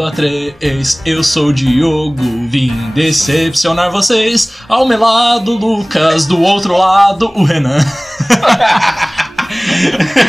Groselhando a 3. Eu sou o Diogo, vim decepcionar vocês. Ao meu lado, Lucas, do outro lado, o Renan.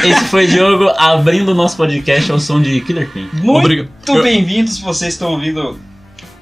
Esse foi o Diogo abrindo o nosso podcast ao som de Killer Queen. Muito bem-vindos, vocês estão ouvindo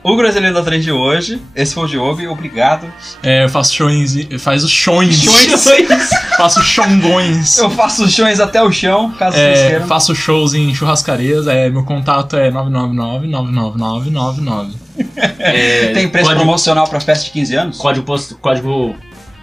o Groselhando da Trend de hoje. Esse foi o Diogo e obrigado. É, eu faço shows, faz os shows. faço chongões. Eu faço chões até o chão, caso vocês É, queiram. faço shows em churrascarias, é, meu contato é 999-999-99. É, Tem preço código, promocional pra festa de 15 anos? Código, posto- código,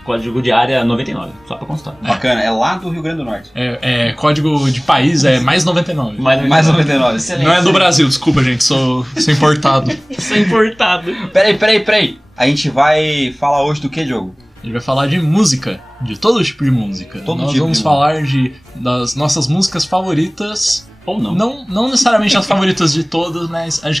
código de área 99, só pra constar. Bacana, é lá do Rio Grande do Norte. É, é, código de país é mais 99. Mas Mais 99, excelente. Não é do. Brasil, desculpa, gente, sou, sou importado. É importado. Peraí, peraí, peraí. A gente vai falar hoje do que, Diogo? A gente vai falar de música, de todo tipo de música. Todo Nós tipo vamos de falar de das nossas músicas favoritas. Ou não. Não, não necessariamente as favoritas de todas, mas a gente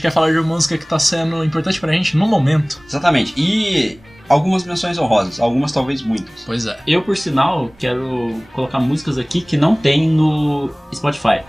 quer falar de uma música que tá sendo importante pra gente no momento. Exatamente. E algumas menções honrosas, algumas talvez muitas. Pois é. Eu, por sinal, quero colocar músicas aqui que não tem no Spotify.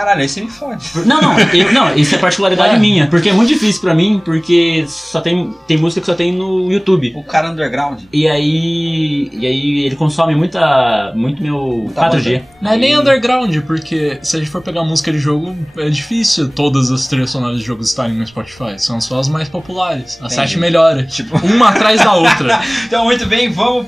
Caralho, aí você me fode. Não, não, eu- não, isso é particularidade É. minha, porque é muito difícil pra mim, porque só tem, tem música que só tem no YouTube. O cara underground. E aí, e aí ele consome muita, muito meu Muita 4G. Não é nem underground, porque se a gente for pegar música de jogo, é difícil todas as trilhas sonoras de jogos estarem no Spotify. São só as mais populares. A Entendi. 7 melhora. Tipo. Uma atrás da outra. Então, muito bem, vamos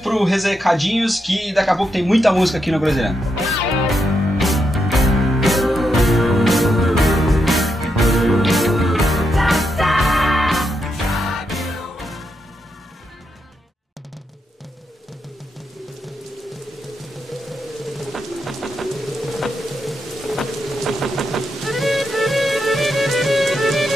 pro recadinhos que daqui a pouco tem muita música aqui no Groselhando.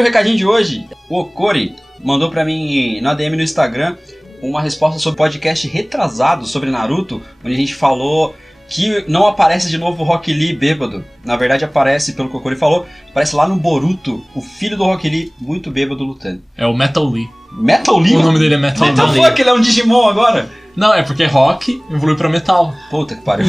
Primeiro recadinho de hoje, o Okori mandou pra mim na DM no Instagram uma resposta sobre o podcast retrasado sobre Naruto, onde a gente falou que não aparece de novo o Rock Lee bêbado. Na verdade aparece, pelo que o Okori falou, aparece lá no Boruto, o filho do Rock Lee, muito bêbado lutando. É o Metal Lee. Metal Lee? O nome dele é Metal the Lee. Lee. fuck, ele é um Digimon agora? Não, é porque rock evolui pra metal. Puta que pariu.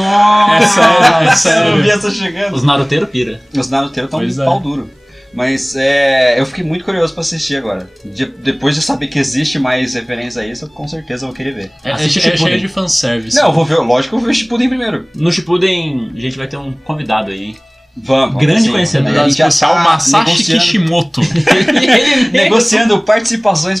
É sério, é Eu vi sério. essa chegando. Os Naruteiros pira. Os Naruteiros estão Pois um é. pau duro. Mas é, eu fiquei muito curioso pra assistir agora. De- depois de saber que existe mais referência a isso, eu com certeza vou querer ver. É, é, é cheio de fanservice. Não, eu vou ver, lógico que eu vou ver o Shippuden primeiro. No Shippuden, a gente vai ter um convidado aí. Vamos. Grande assim, conhecedor. a Convidado gente já especial tá Masashi negociando- Kishimoto. negociando participações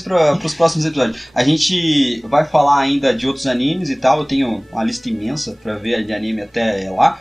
para os próximos episódios. A gente vai falar ainda de outros animes e tal. Eu tenho uma lista imensa pra ver de anime até lá.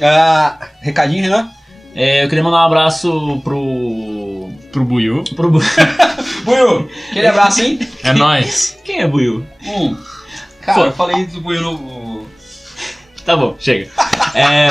Ah, recadinho, Renan? É, eu queria mandar um abraço pro. Pro Buiu. pro. Bu- Buiu, aquele abraço, hein? É nóis. Quem é Buiu? Hum. Cara, Pô. eu falei do Buiu no. Tá bom, chega. É,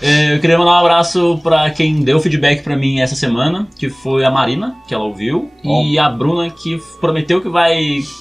é, eu queria mandar um abraço pra quem deu feedback pra mim essa semana, que foi a Marina, que ela ouviu, e a Bruna, que prometeu que vai,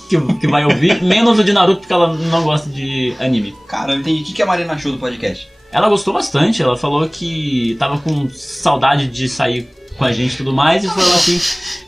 que, que vai ouvir, menos o de Naruto, porque ela não gosta de anime. Cara, eu entendi. O que que a Marina achou do podcast? Ela gostou bastante, ela falou que tava com saudade de sair com a gente e tudo mais, e falou assim.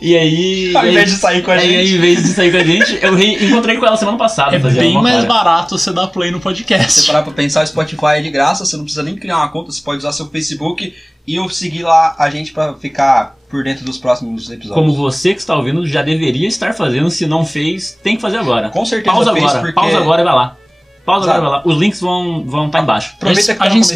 E aí. Ao aí- invés de sair com a aí, gente. em vez de sair com a gente, eu re- encontrei com ela semana passada. É bem mais cara. barato você dar play no Se podcast. você parar pra pensar, o Spotify é de graça, você não precisa nem criar uma conta, você pode usar seu Facebook e eu seguir lá a gente pra ficar por dentro dos próximos episódios. Como você que está ouvindo já deveria estar fazendo, se não fez, tem que fazer agora. Com certeza Pausa fez, agora, porque... pausa agora e vai lá. Pausa Exato. agora lá. Os links vão vão estar embaixo. Aproveita que tá a gente comecinho.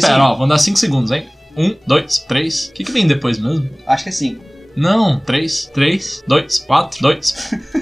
espera, ó. Vamos dar 5 segundos, hein? 1, 2, 3. O que, que vem depois mesmo? Acho que é sim. Não, 3, 3, 2, 4, 2,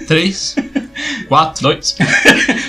3, 4, 2,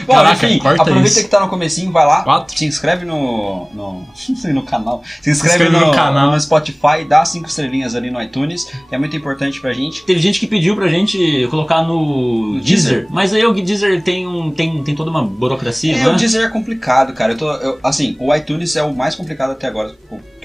Bom, Caraca, enfim, corta aproveita isso. que tá no comecinho, vai lá, 4. se inscreve no, no, no canal, se inscreve, inscreve no, no canal. no Spotify, dá cinco estrelinhas ali no iTunes, que é muito importante pra gente. Teve gente que pediu pra gente colocar no, No Deezer, Deezer. mas aí o Deezer tem, um, tem, tem toda uma burocracia, É, né? o Deezer é complicado, cara. Eu tô, eu- assim, o iTunes é o mais complicado até agora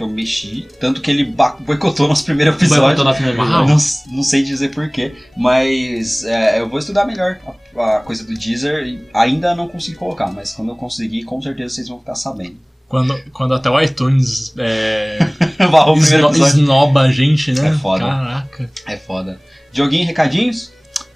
que eu mexi, tanto que ele boicotou nosso primeiro Boicotou episódio. nosso primeiro episódio. Não, não sei dizer porquê, mas é, eu vou estudar melhor a, a coisa do Deezer. Ainda não consegui colocar, mas quando eu conseguir, com certeza vocês vão ficar sabendo. Quando, quando até o iTunes é, o esno- esnoba a gente, né? É foda. Caraca. É foda. Dioguinho, recadinhos?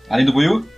Além do Buiu?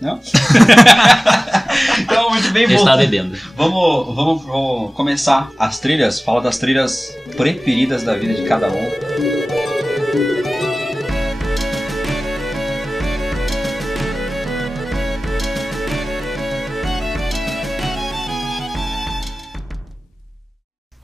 Não? então, muito bem, está bebendo. Vamos, vamos, vamos começar as trilhas. Fala das trilhas preferidas da vida de cada um.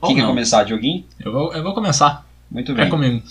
Ou Quem quer começar, Dioguinho? Eu vou, eu vou começar. Muito É bem. comigo.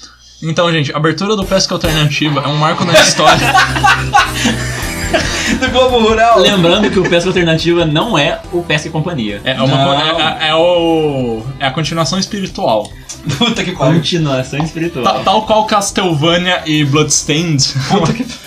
Então, gente, a abertura do Pesca Alternativa é um marco na história. Do Globo Rural. Lembrando que o Pesca Alternativa não é o Pesca e Companhia. É, uma, Não. é, é o, é a continuação espiritual. Puta que pariu. Continuação espiritual. Ta- tal qual Castlevania e Bloodstained. Puta que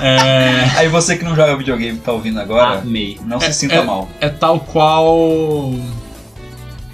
É, Aí você que não joga videogame tá ouvindo agora, Amei. não se É, sinta é- mal. é tal qual.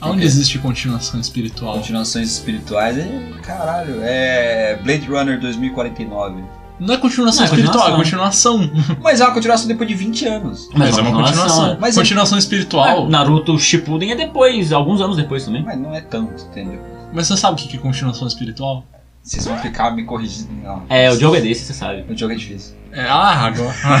Aonde Ok. existe continuação espiritual? Continuações espirituais, é, caralho, é Blade Runner 2049. Não é continuação Não, é espiritual, é continuação. Mas é uma continuação depois de 20 anos. Mas, é uma continuação. é. Mas é- continuação espiritual. Ah, Naruto Shippuden é depois, alguns anos depois também. Mas não é tanto, entendeu? Mas você sabe o que que é continuação espiritual? Vocês vão ficar me corrigindo. Não. É, o jogo é desse, você sabe. O jogo é difícil. É, ah, agora.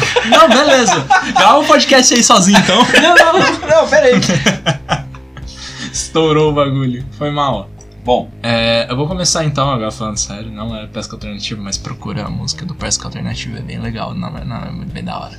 Não, beleza. Grava o podcast aí sozinho então. Não, não, não. Não, pera aí. Estourou o bagulho. Foi mal. Bom, É, eu vou começar então, agora falando sério, não é pesca alternativa, mas procura a música do pesca alternativa, é bem legal, não, é- não, é bem da hora.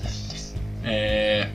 É,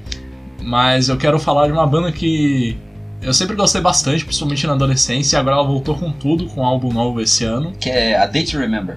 mas eu quero falar de uma banda que eu sempre gostei bastante, principalmente na adolescência, e agora ela voltou com tudo, com um álbum novo esse ano. que é a Date to Remember.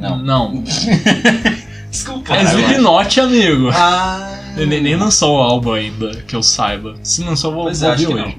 Não. Não. Desculpa. É Slipknot, amigo. Ah. Ele nem lançou o álbum ainda, que eu saiba. Se lançou, eu vou, Pois vou é, ouvir hoje.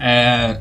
É,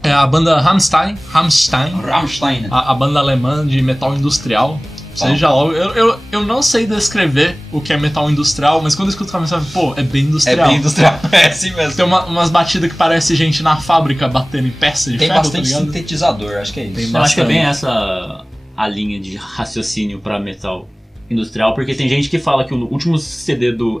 é a banda Rammstein, Rammstein Rammstein. a, a banda alemã de metal industrial. Seja logo, eu, eu, eu não sei descrever o que é metal industrial, mas quando eu escuto Rammstein, pô, é bem É industrial. bem industrial. É assim mesmo. Tem uma- umas batidas que parece gente na fábrica batendo em peça de Tem ferro, bastante tá sintetizador, acho que é isso. Tem Eu acho que é bastante. bem essa a linha de raciocínio pra metal industrial, porque tem gente que fala que o último CD do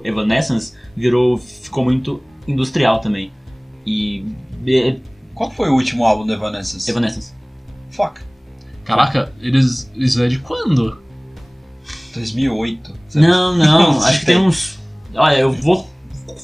Evanescence virou ficou muito industrial também. E é, Qual foi o último álbum do Evanescence? Evanescence. Fuck. Caraca, eles. Isso é de quando? 2008. Não, não, Não acho que tem uns. Olha, eu vou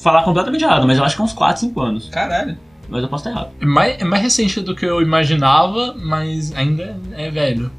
falar completamente errado, mas eu acho que é uns 4, 5 anos. Caralho. Mas eu posso estar errado. É mais, é mais recente do que eu imaginava, mas ainda é, é velho.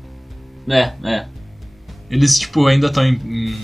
É, é. Eles, tipo, ainda estão em. em-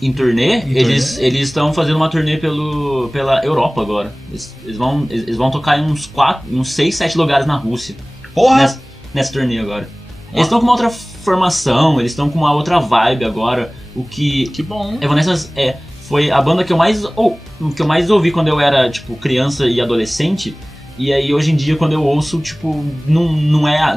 Em turnê, Em eles turnê? eles estão fazendo uma turnê pelo, pela Europa agora. Eles, eles vão, eles, vão tocar em uns 4, uns 6, 7 lugares na Rússia. Porra! nessa, nessa turnê agora. Eles estão com uma outra formação, eles estão com uma outra vibe agora. O que Que bom. Evanescence é foi a banda que eu mais ou, que eu mais ouvi quando eu era tipo criança e adolescente. E aí hoje em dia quando eu ouço, tipo, não, não é a-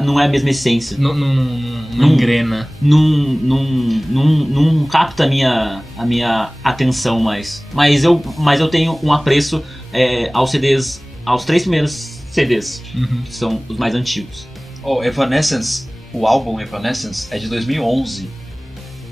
não é a mesma essência. Não, não, não, não Não. engrena. Não, não, não, não capta a minha, a minha atenção mais. Mas eu, mas eu tenho um apreço é, aos CDs, aos três primeiros CDs, Uhum. que são os mais antigos. Oh, Evanescence, o álbum Evanescence é de 2011.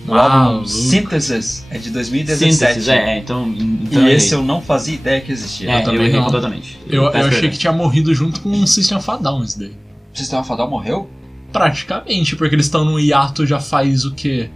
O Ah, álbum. Synthesis é de 2017. Síntese, é, é, então. então E eu esse eu não fazia ideia que existia. É, eu, também errei não. completamente. Eu, eu peço achei perdão. que tinha morrido junto com o System of a Down esse daí. Sistema Fadal morreu? Praticamente, porque eles estão no hiato já faz o quê?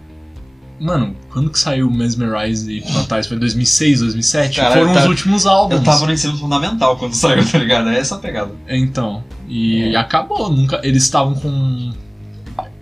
Mano, quando que saiu Mesmerize e Hypnotize? Foi 2006, 2007? Caralho, Foram tá- os últimos álbuns. Eu tava no ensino fundamental quando saiu, tá ligado? É essa a pegada. Então, e É. acabou, nunca. Eles estavam com.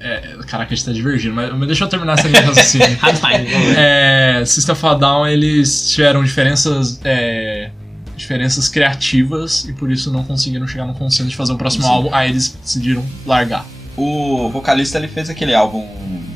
É, caraca, a gente tá divergindo, mas, mas deixa eu terminar essa linha de raciocínio. É, System of a Down, eles tiveram diferenças. é, diferenças criativas e por isso não conseguiram chegar no consenso de fazer um próximo Sim. álbum. Aí eles decidiram largar. O vocalista ele fez aquele álbum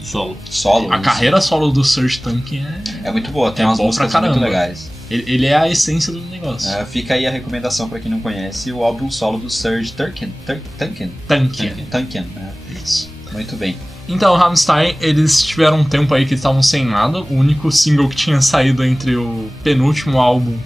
solo. solo. A carreira solo do Serge Tankian é. é muito boa, tem É umas músicas pra muito caramba. legais. Ele, ele é a essência do negócio. É, fica aí a recomendação pra quem não conhece o álbum solo do Serge Tankian. Tur- Tankian? Tankian. Tankian, é. Isso. Muito bem. Então, Rammstein, eles tiveram um tempo aí que estavam sem nada. O único single que tinha saído entre o penúltimo álbum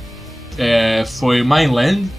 é, foi My Land.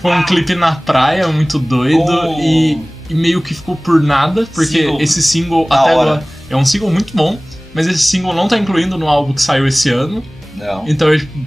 Foi um clipe na praia, muito doido. Oh. E, e meio que ficou por nada, porque Single esse single da até hora. agora é um single muito bom, mas esse single não tá incluindo no álbum que saiu esse ano. Não. Então, é, tipo,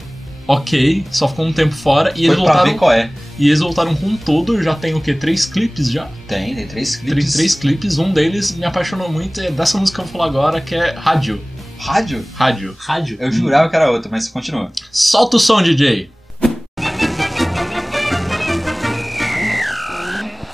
ok, só ficou um tempo fora. E Foi eles, pra ver voltaram, qual é. E eles voltaram com tudo. Já tem o quê? Três clipes já? Tem, tem três Três, clipes. três clipes, um deles me apaixonou muito, é dessa música que eu vou falar agora, que é Rádio. Rádio? Rádio. Rádio. Eu jurava que era outra, mas continua. Solta o som, DJ.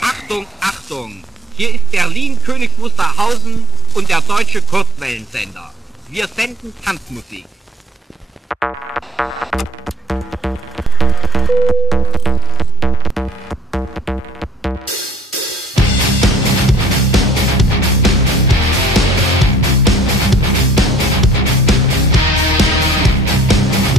Achtung, Achtung! Hier ist Berlin König Wusterhausen und der deutsche Kurzwellensender. Wir senden Tanzmusik.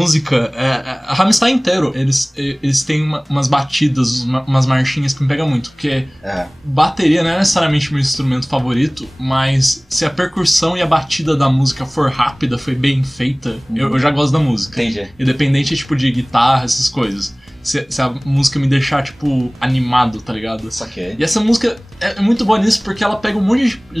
Música, é, é, a Rammstein inteiro, eles, eles têm uma- umas batidas, uma- umas marchinhas que me pegam muito, porque É. bateria não é necessariamente meu instrumento favorito, mas se a percussão e a batida da música for rápida, foi bem feita, eu, eu já gosto da música. Entendi. Independente, tipo, de guitarra, essas coisas. Se, se a música me deixar, tipo, animado, tá ligado? Saquei. E essa música é é muito boa nisso porque ela pega um monte de,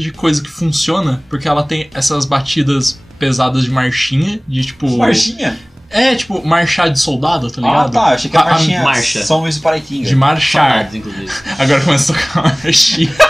de coisa que funciona, porque ela tem essas batidas pesadas de marchinha, de tipo. Marchinha? É, tipo, marchar de soldado, tá Ah, ligado? tá. Achei que a A- a marchinha marcha. São Luís do Paraitinga. De marchar. Saudades, inclusive. Agora começa a tocar uma marchinha.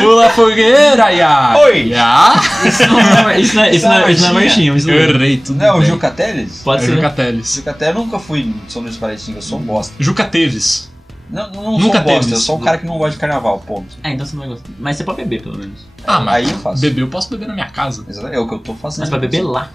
Pula a fogueira, ya! Oi! Ya! Isso não é, isso não é, isso não é, isso não é marchinha, isso Eu errei tudo. Não é o bem. Juca Teles? Pode É ser. Juca Teles. Juca Teles, eu nunca fui em São Luís do Paraitinga, eu sou um bosta. Juca Teves. Não, não, não Nunca sou um bosta, eu sou um cara que não gosta de carnaval, ponto. Ah, então você não vai gostar. Mas você pode beber, pelo menos. Ah, mas Aí eu faço. beber eu posso beber na minha casa. Exato, É o que eu tô fazendo. Mas pra beber lá.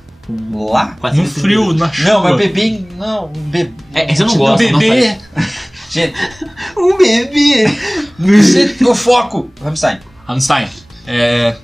Lá? Quase No frio, na chuva. Não, mas beber. em- Não, beber. É, você não gosta, não Beber. Gente, um bebê. Você- O foco. Rammstein. Rammstein. É,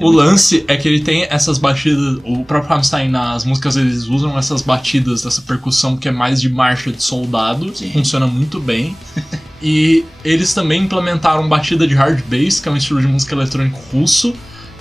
O lance é que ele tem essas batidas. O próprio Rammstein, nas músicas, eles usam essas batidas dessa percussão que é mais de marcha de soldado. Sim. Funciona muito bem. e eles também implementaram batida de hard bass, que é um estilo de música eletrônico russo.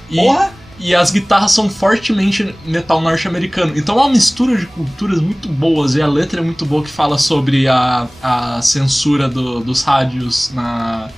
E, Porra! E as guitarras são fortemente metal norte-americano. Então é uma mistura de culturas muito boas. E a letra é muito boa que fala sobre a, a censura do- dos rádios na,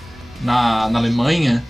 na, na Alemanha.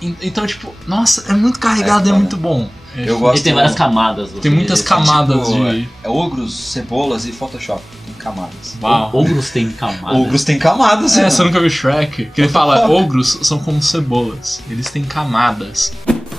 En- Então, tipo, nossa, é muito carregado, É é, muito bom. É, Eu gosto. Ele tem várias camadas. Tem muitas camadas tipo, de. É ogros, cebolas e Photoshop. Tem camadas. Uau. Ogros tem camadas. Ogros tem camadas, É, né? você nunca viu Shrek? Que ele fala, ogros são como cebolas. Eles têm camadas.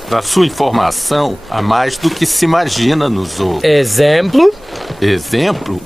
Para sua informação, há mais do que se imagina nos outros. Exemplo? Exemplo?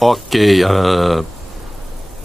Ok, ah,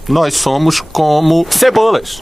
nós somos como cebolas.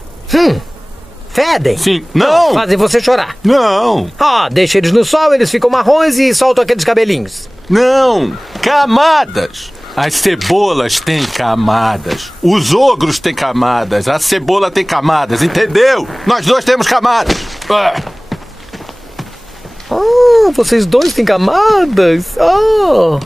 Fedem. Sim, não, Fazem você chorar. não, Ah, deixa eles no sol, eles ficam marrons e soltam aqueles cabelinhos. não, camadas. As cebolas têm camadas. Os ogros têm camadas. A cebola tem camadas, entendeu? Nós dois temos camadas. Ah. Ah, vocês dois têm camadas. Ah.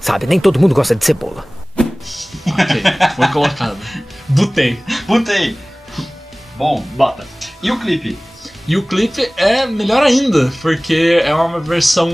Sabe, nem todo mundo gosta de cebola. Ok, foi colocado. Botei. Botei. Bom, Bota. e o clipe? E o clipe é melhor ainda, porque é uma versão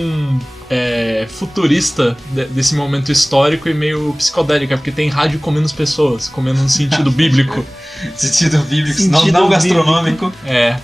é, futurista de- desse momento histórico e meio psicodélica, porque tem rádio comendo as pessoas, comendo no sentido bíblico. Sentido bíblico, Sentido não, não bíblico. gastronômico. É.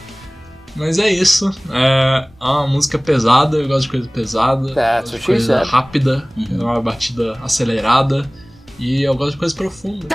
Mas é isso. É uma música pesada, eu gosto de coisa pesada. That's gosto de coisa said. rápida, é uma batida acelerada. E eu gosto de coisa profunda.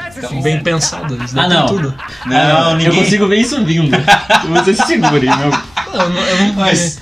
Bem pensada, Ah, não. tudo. Não, Ah, ninguém. Eu consigo ver isso vindo. Você se segure, meu. Eu não, eu não Mas.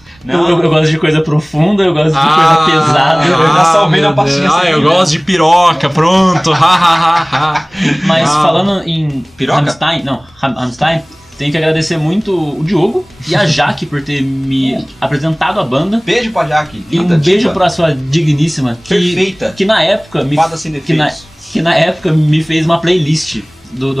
Eu, Não, eu- eu gosto de coisa profunda, eu gosto de Ah, coisa pesada. eu já salvei meu na pastinha. Ah, eu gosto de piroca, pronto. Ha, ha, ha, ha. Mas Ah. falando em Piroca? Rammstein, não, Rammstein, tenho que agradecer muito o Diogo e a Jaque por ter me apresentado a banda. beijo pra Jaque. E um beijo diva. pra sua digníssima, que, Perfeita. que na época me, Fada sem que, na, que na época me fez uma playlist do, do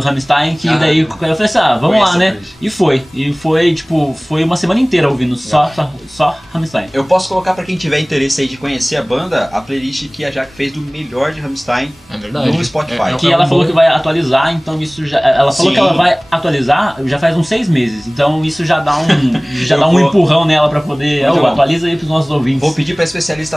Rammstein, que Ah. daí eu falei assim, ah, vamos lá, a né? E foi. E foi, tipo, foi uma semana inteira ouvindo só, só, só Rammstein. Eu posso colocar pra quem tiver interesse aí de conhecer a banda, a playlist que a Jaque fez do melhor de Rammstein. É verdade. No Spotify. Que é ela falou que vai atualizar, então isso já. Ela falou Sim. que ela vai atualizar já faz uns seis meses. Então isso já dá um, já dá um vou- empurrão nela pra poder. Oh, atualiza aí pros nossos ouvintes. Vou pedir pra especialista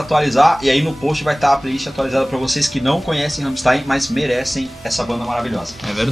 atualizar e aí no post vai estar a playlist atualizada pra vocês que não conhecem Rammstein, mas merecem essa banda maravilhosa. É verdade.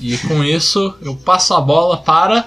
E com isso, eu passo a bola para.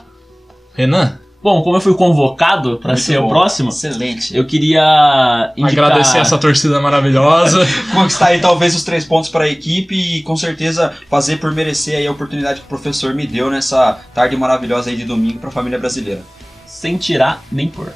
Renan. Bom, como eu fui convocado pra Muito ser bom. o próximo, Excelente. eu queria indicar. Agradecer essa torcida maravilhosa. Conquistar aí talvez os três pontos para a equipe e com certeza fazer por merecer aí a oportunidade que o professor me deu nessa tarde maravilhosa aí de domingo pra família brasileira. sem tirar nem pôr.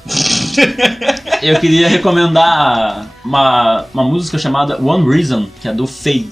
eu queria recomendar uma, uma música chamada One Reason, que é do Fade.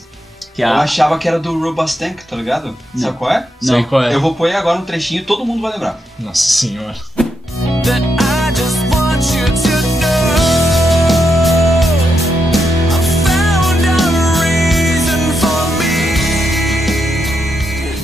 Que é Eu a. achava que era do Robustank, tá ligado? Sabe Não. qual é? Sei qual é. Eu vou pôr agora um trechinho e todo mundo vai lembrar. Nossa senhora.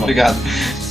Obrigado.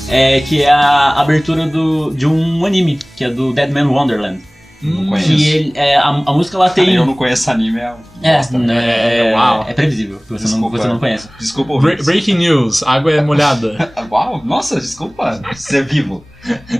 É, que é a abertura do, de um anime, que é do Dead Man Wonderland. Não Hum, conheço. Que ele, é, a, a música ela tem. Eu não conheço anime, é. É, bosta. é, é, Uau. é previsível, que você, não, Desculpa. você não conhece. Desculpa Bre- breaking news, água é molhada. Uau, nossa, desculpa ser vivo.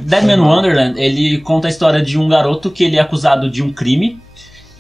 Dead Man Wonderland, ele conta a história de um garoto que ele é acusado de um crime.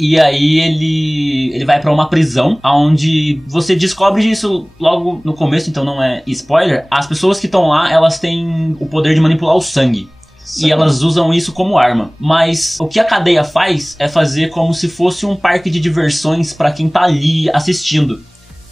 E aí ele, ele vai pra uma prisão, onde você descobre isso logo no começo, então não é spoiler. As pessoas que estão lá, elas têm o poder de manipular o sangue. E elas usam isso como arma. Mas o que a cadeia faz é fazer como se fosse um parque de diversões pra quem tá ali assistindo.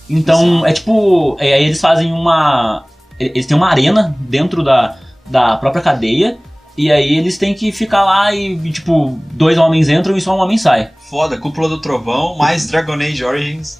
Então é tipo. é, aí eles fazem uma. Eles têm uma arena dentro da, da própria cadeia. E aí eles têm que ficar lá e, e, tipo, dois homens entram e só um homem sai. Foda, Cúpula do Trovão, mais Dragon Age Origins.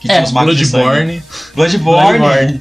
Que É, tinha os. Bloodborne. Bloodborne. Bloodborne.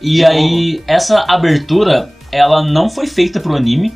E De aí, essa abertura, ela não foi feita pro anime,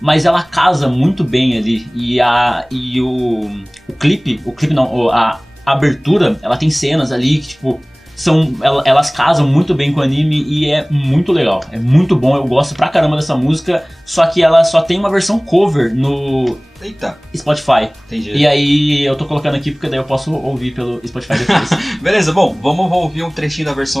mas ela casa muito bem ali. E, a, e o, o clipe, o clipe não, a abertura, ela tem cenas ali que, tipo, são, ela- elas casam muito bem com o anime e é muito legal. É muito bom, eu gosto pra caramba dessa música, só que ela só tem uma versão cover no Eita, Spotify. entendi. E aí eu tô colocando aqui porque daí eu posso ouvir pelo Spotify depois. Beleza, bom, vamos ouvir um trechinho da versão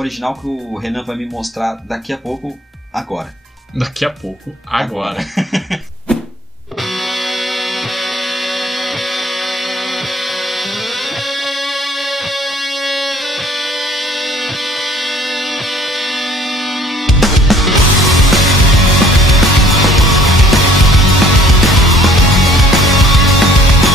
original que o Renan vai me mostrar daqui a pouco, agora. Daqui a pouco, agora. Isso.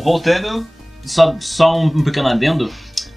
Bom, voltando. Só, só um pequeno adendo.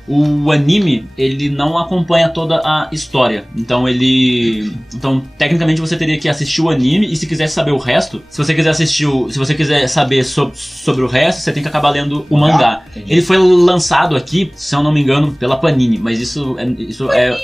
O anime, ele não acompanha toda a história. Então ele. Então, tecnicamente você teria que assistir o anime e se quiser saber o resto, se você quiser assistir o. Se você quiser saber so- sobre o resto, você tem que acabar lendo o mangá. entendi. Ele foi lançado aqui, se eu não me engano, pela Panini, mas isso é, isso é,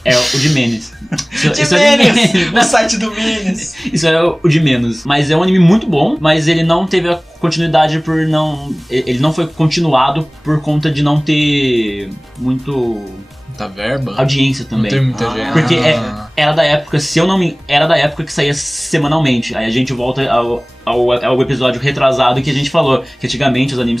é o de menos. Isso, De isso é de Menes! menos. o site do Menes! Isso é o de menos. Mas é um anime muito bom, mas ele não teve a continuidade por não. Ele não foi continuado por conta de não ter muito Muita verba. audiência Não também. tem muita Ah. gente. Porque é- Ah. Era da época, se eu não me. Era da época que saía semanalmente. Aí a gente volta ao, ao, ao episódio retrasado que a gente falou. Que antigamente os animes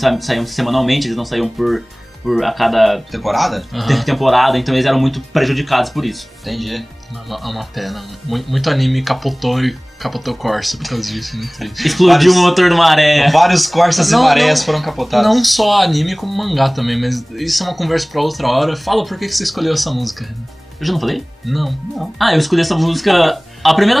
sa- saíam semanalmente, eles não saíam por, por a cada Temporada? Aham. temporada, então eles eram muito prejudicados por isso. Entendi. É uma, é uma pena. Muito, muito anime capotou e capotou Corsa por causa disso. Muito triste. Explodiu Vários- o motor de maré. Vários Corsas Não, e marés não. foram capotados. Não só anime, como mangá também, mas isso é uma conversa pra outra hora. Fala por que que você escolheu essa música, Renan. Eu já não falei? Não. Não. Ah, eu escolhi essa música. A primeira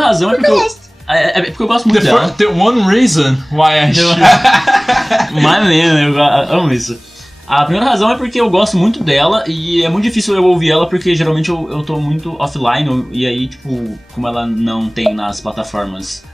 razão é porque eu. É, é porque eu gosto muito The, dela. fir- the one reason why I should. Mas mesmo, eu amo isso. A primeira razão é porque eu gosto muito dela e é muito difícil eu ouvir ela porque geralmente eu, eu tô muito offline e aí, tipo, como ela não tem nas plataformas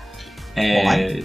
é,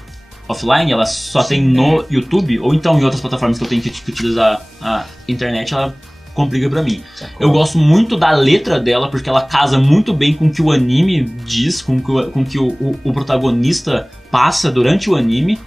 offline, ela só tem no YouTube ou então em outras plataformas que eu tenho que, que utilizar a internet, ela complica pra mim. Eu gosto muito da letra dela porque ela casa muito bem com o que o anime diz, com o que o, com que o, o- o protagonista passa durante o anime.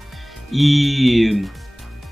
E,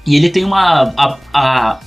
e ele tem uma. A, a,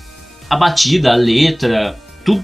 a batida, a letra, tudo,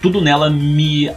tudo nela me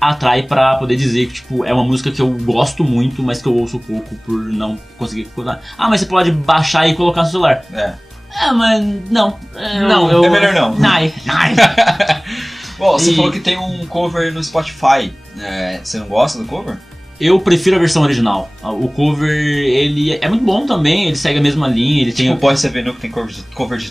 atrai pra poder dizer que tipo, é uma música que eu gosto muito, mas que eu ouço pouco por não conseguir escutar. Ah, mas você pode baixar e colocar no celular. É. Ah, mas não. Eu- Não, eu- é melhor não. Nai, nai. Bom, você E- falou que tem um cover no Spotify. É, você não gosta do cover? Eu prefiro a versão original. O cover, ele é muito bom também, ele segue a mesma linha, ele Tipo tem. o Boy Sevenu que tem cover de, cover de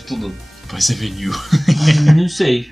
tudo. Depois você viu. Não sei.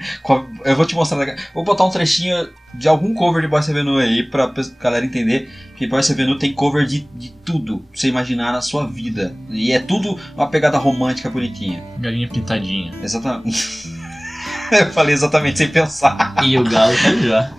Eu vou te mostrar daqui. Vou botar um trechinho de algum cover de Boy Sevenu aí pra galera entender que Boy Sevenu tem cover de, de tudo que você imaginar na sua vida. E é tudo uma pegada romântica bonitinha. Galinha pintadinha. Exatamente. Eu falei exatamente sem pensar. E o galo tá já.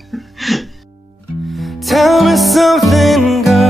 Tell me something, girl.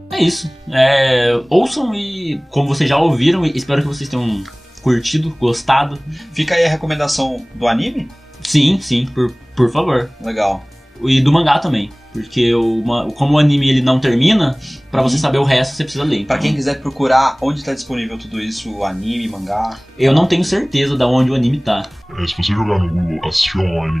É isso. É, ouçam e, como vocês já ouviram, espero que vocês tenham curtido, gostado. Fica aí a recomendação do anime? Sim, sim, por, por favor. Legal. E do mangá também. Porque o, ma- como o anime ele não termina, pra você saber o resto você precisa ler. Pra Então, quem quiser procurar onde tá disponível tudo isso, anime, mangá. Eu não tenho certeza de onde o anime tá. É, se você jogar no Google assistir online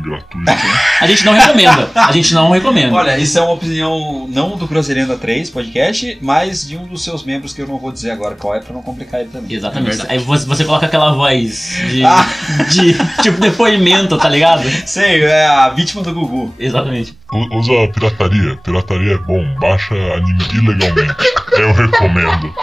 gratuito, A gente não recomenda. A gente não recomenda. Olha, isso é uma opinião não do Groselhanda 3 podcast, mas de um dos seus membros que eu não vou dizer agora qual é pra não complicar ele também. Exatamente. É Aí você, você coloca aquela voz de, Ah. de tipo depoimento, tá ligado? Sei, é a vítima do Gugu. Exatamente. Usa pirataria. Pirataria é bom, baixa anime ilegalmente. Eu recomendo.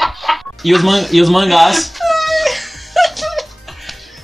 E os, man- e os mangás.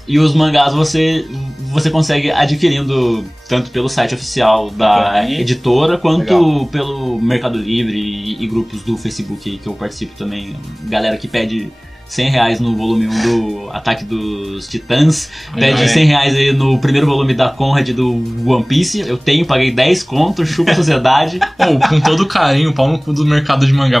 E os mangás você, você consegue adquirindo tanto pelo site oficial da editora quanto Legal. pelo Mercado Livre e, e grupos do Facebook que eu participo também. Galera que pede 100 reais no volume 1 do Ataque dos Titãs, pede É. 100 reais aí no primeiro volume da Conrad do One Piece. Eu tenho, paguei 10 conto, chupa a sociedade. Ou, com todo carinho, pau no cu do mercado de mangá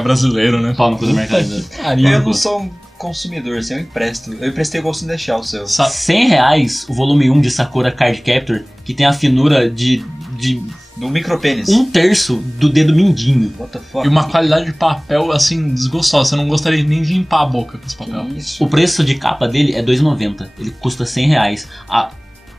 brasileiro, né? Pau no cu do mercado. Carinho. Eu não sou um consumidor, assim, eu empresto. Eu emprestei Ghost in the Shell, o seu. Sa- 100 reais o volume 1 de Sakura Card Captor, que tem a finura de, de Do micropênis. um terço do dedo mindinho. What the fuck? E uma qualidade de papel, assim, desgostosa. Você não gostaria nem de limpar a boca com esse papel. isso? O preço de capa dele é 2,90. Ele custa 100 reais. A,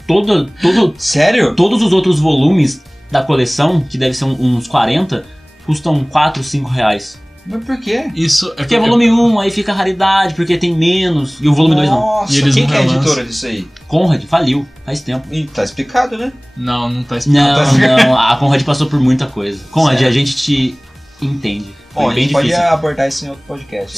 todo, todo, Sério? todos os outros volumes da coleção, que deve ser um- uns 40, custam 4, 5 reais. Mas por quê? Isso é Porque é volume 1, aí fica raridade, porque tem menos. E o volume 2 não. Nossa, E eles quem não que é a relançam. editora disso aí? Conrad faliu, faz tempo. Ih, tá explicado, né? Não, não tá explicado. Não, não, a Conrad passou por muita coisa. Conrad, Sério? a gente te entende. Foi Bom, a bem gente pode difícil. abordar isso em outro podcast.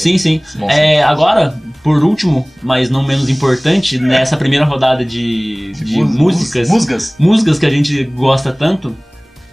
Sim, sim. Bom, É, agora, por último, mas não menos importante, nessa primeira rodada de, de músicas, mus- Musgas. músicas que a gente gosta tanto,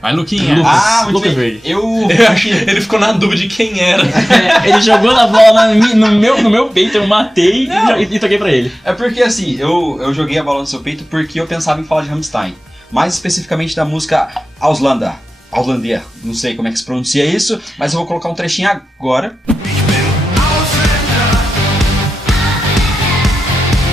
Vai, Luquinha. Lucas. Ah, muito Lucas. Verde. Eu. Ele ficou na dúvida de quem era. É, ele jogou na bola na mi- no, meu, no meu peito, eu matei e, e, e toquei pra ele. É porque assim, eu, eu joguei a bola no seu peito porque eu pensava em falar de Rammstein. Mais especificamente da música Auslander. Auslander. Não sei como é que se pronuncia isso, mas eu vou colocar um trechinho agora.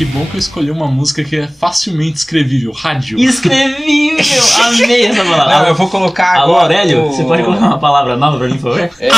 Que bom que eu escolhi uma música que é facilmente escrevível. Rádio. Escrevível! Amei essa palavra. Não, eu vou colocar Alô, agora. Aurélio, o- você pode colocar uma palavra nova pra mim, por favor? É.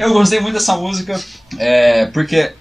eu gostei muito dessa música, é, porque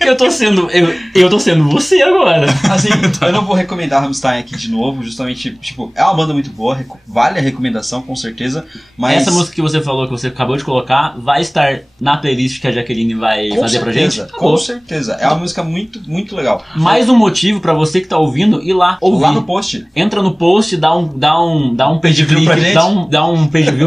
Eu tô sendo. Eu, eu tô sendo você agora. Assim, eu não vou recomendar Rammstein aqui de novo, justamente, tipo, é uma banda muito boa, vale a recomendação, com certeza, mas... Essa música que você falou, que você acabou de colocar, vai estar na playlist que a Jaqueline vai com fazer pra certeza, gente? com Acabou. certeza, é uma música muito, muito legal. Mais um motivo pra você que tá ouvindo ir lá ouvir. Lá no post, Entra no post, dá um, dá um, dá um page view pra gente. dá um, dá um page view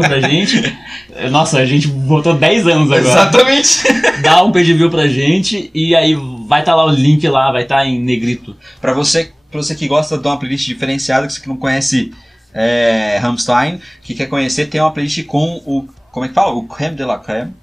pra gente. Nossa, a gente botou 10 anos agora. exatamente. Dá um page view pra gente e aí vai estar lá o link lá, vai estar em negrito. pra você, pra você que gosta de uma playlist diferenciada, que você que não conhece é, Rammstein, que quer conhecer, tem uma playlist com o, como é que fala? O creme de la creme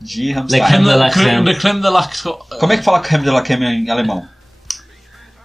de Rammstein. Le crème de la Creme, creme de la... Como é que fala creme de la creme em alemão?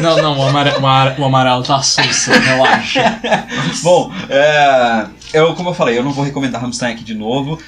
Não, não, o amarelo, o amarelo tá susto, relaxa. Bom, é, eu, como eu falei, eu não vou recomendar Rammstein aqui de novo.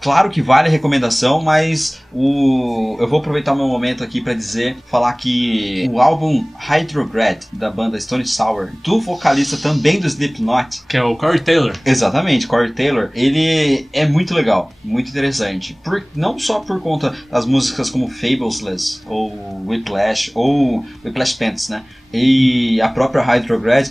Claro que vale a recomendação, mas o, eu vou aproveitar o meu momento aqui para dizer, falar que o álbum Hydrograd da banda Stone Sour, do vocalista também do Slipknot, Que é o Corey Taylor. Exatamente, Corey Taylor, ele é muito legal, muito interessante. Por, não só por conta das músicas como Fabulousness, ou Whiplash, ou Whiplash Pants, né? E a própria Hydrograd,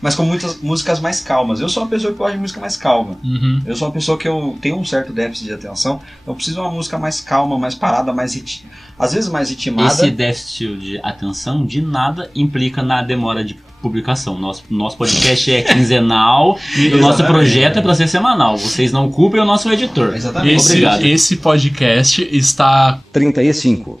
mas com muitas músicas mais calmas. Eu sou uma pessoa que gosta de música mais calma. Uhum. Eu sou uma pessoa que eu tenho um certo déficit de atenção. Eu preciso de uma música mais calma, mais parada, mais rit... às vezes mais ritmada. Esse déficit de atenção de nada implica na demora de publicação. Nosso, nosso podcast é quinzenal e o nosso projeto é pra ser semanal. Vocês não culpem o nosso editor. Exatamente. Esse, Obrigado. esse podcast está 35,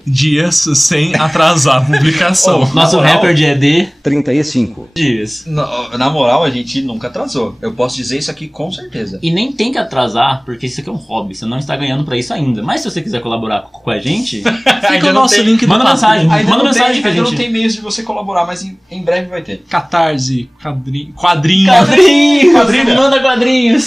dias sem atrasar a publicação. Oh, Nosso moral- rapper de ED, 35, dias. Na, na moral, a gente nunca atrasou. Eu posso dizer isso aqui com certeza. E nem tem que atrasar, porque isso aqui é um hobby. Você não está ganhando pra isso ainda. Mas se você quiser colaborar com com a gente, Fica Ainda o nosso tem- link do manda mensagem. Ainda Manda mensagem tem, pra ainda gente. não tem meios de você colaborar, mas em, em breve vai ter. Catarse, quadrinho, quadrinho. Quadrinhos! Quadrilha. Manda quadrinhos!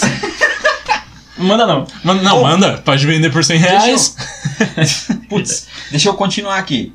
Manda não. Manda- não, manda, pode vender por 100 reais. Putz, deixa eu continuar aqui.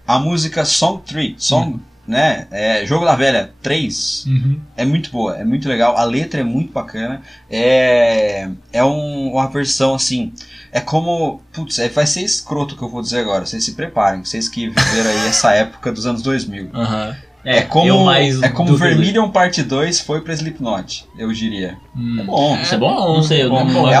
A música Song 3, Song, né? É, Jogo da Velha 3, Uhum. é muito boa, é muito legal. A letra é muito bacana. É, é um- uma versão assim. É como. Putz, é, vai ser escroto o que eu vou dizer agora. Vocês se preparem, vocês que viveram aí essa época dos anos 2000. Aham. É, como, eu mais é como os dois. Vermilion Parte 2 foi pra Slipknot, eu diria. Hum. É bom. Isso é bom? Não sei, eu Bom, não, é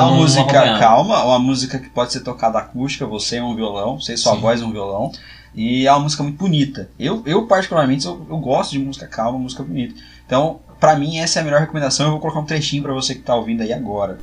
uma não música acompanhava. calma, uma música que pode ser tocada acústica, você é um violão, você e sua Sim. voz é um violão. E é uma música muito bonita. Eu, eu particularmente, eu, eu gosto de música calma, música bonita. Então, pra mim, essa é a melhor recomendação. Eu vou colocar um trechinho pra você que tá ouvindo aí agora.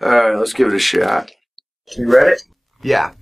Alright, let's give it a shot. You ready? Yeah.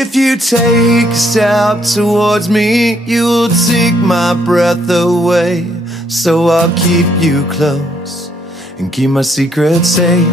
If you take a step towards me, you'll take my breath away. So I'll keep you close and keep my secrets safe.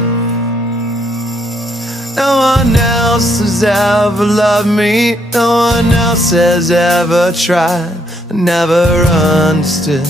No one else has ever loved me, no one else has ever tried. I never understood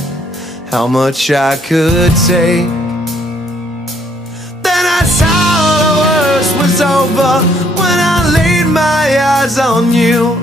how much I could take. Then I saw the worst was over eyes on you.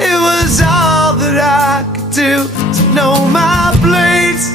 It was all that I could do to know my place.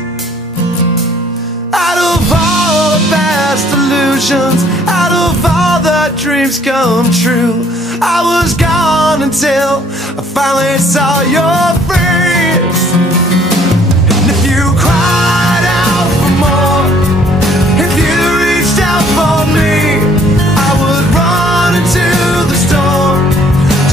Out of all the past illusions, out of all the dreams come true, I was gone until I finally saw your face.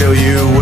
Show you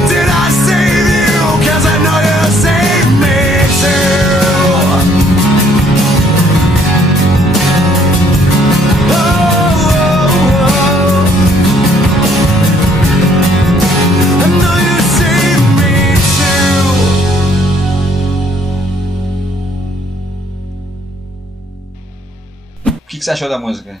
achou da música?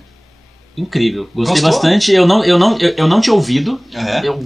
Incrível. Gostei Gostou? bastante. Eu não, eu, não, eu, eu não tinha ouvido. É? Eu,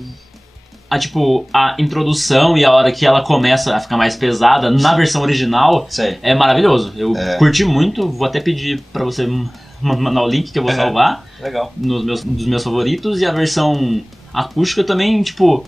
a, tipo, a introdução e a hora que ela começa a ficar mais pesada na versão original Sei. é maravilhoso. Eu É. curti muito. Vou até pedir pra você mandar o link que eu vou É. salvar Legal. nos meus, dos meus favoritos. E a versão acústica também, tipo,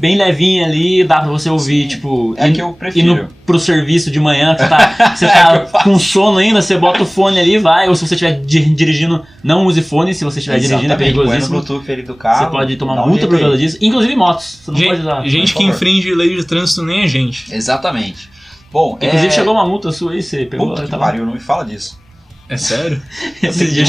bem levinha ali, dá pra você ouvir, tipo, É a in- que eu prefiro. indo pro serviço de manhã, que você tá, você tá com sono ainda, você bota o fone ali e vai. Ou se você estiver di- dirigindo, não use fone, se você estiver dirigindo é perigosíssimo. Bluetooth ali do carro. Você pode tomar um multa jeito por causa disso. Inclusive motos, você não Gente, pode usar. gente que infringe lei de trânsito nem é gente. Exatamente. Bom, Inclusive é... chegou uma multa sua aí, você pegou. Puta que tá pariu, não me fala disso. É sério? Esse dia duas-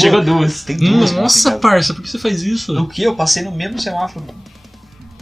chegou duas. Tem Hum, duas em nossa, parça, por que você faz isso? Do que eu passei no mesmo semáforo.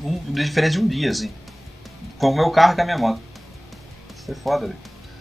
Um, de diferença de um dia, assim. Com o meu carro e com a minha moto. Foi foda, velho.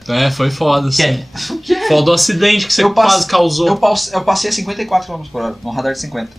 É, foi foda, Que assim. é? O que é? Foda o acidente que você Eu quase causou. Eu, paus- eu passei a 54 km por hora, no radar de 50.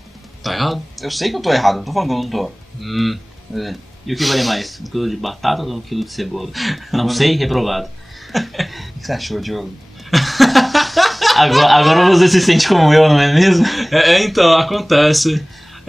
Tá errado? Eu sei que eu tô errado, não tô falando que eu não tô. Hum. É. E o que vale mais? Um quilo de batata ou um quilo de cebola? Não sei, reprovado. O que você achou, Diogo? Agora, agora você se sente como eu, não é mesmo? É, é, então, acontece.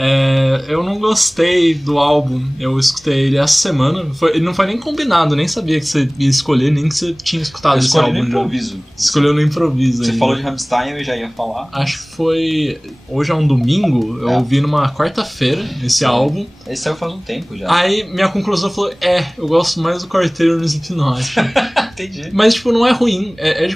É, eu não gostei do álbum. Eu escutei ele essa semana. Foi, ele não foi nem combinado, nem sabia que você ia escolher, nem que você tinha escutado eu esse escolhi no álbum. já. improviso. Escolheu no improviso. Você ainda. falou de Rammstein, eu já ia falar. Acho que foi. Hoje é um domingo, eu É. ouvi numa quarta-feira esse álbum. Esse saiu faz um tempo já. Aí minha conclusão foi: é, eu gosto mais do quarteiro no Slipknot. Entendi. Mas, tipo, não é ruim, é, é de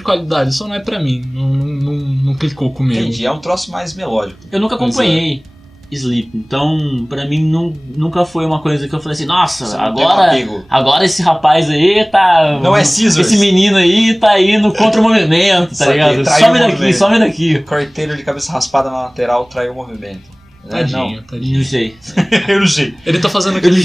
qualidade, só não é pra mim. Não, não, não, não clicou comigo. Entendi, é um troço mais melódico. Eu nunca acompanhei Sleep, então pra mim nu- nunca foi uma coisa que eu falei assim, nossa, tem agora, agora esse rapaz aí tá. Não é Scissors. Esse menino aí tá indo contra o movimento, tá ligado? Some daqui, movimento. some daqui. Quarteiro de cabeça raspada na lateral traiu o movimento. É, Tadinho, não. tadinho. Não sei. eu não sei. Ele tá fazendo o que ele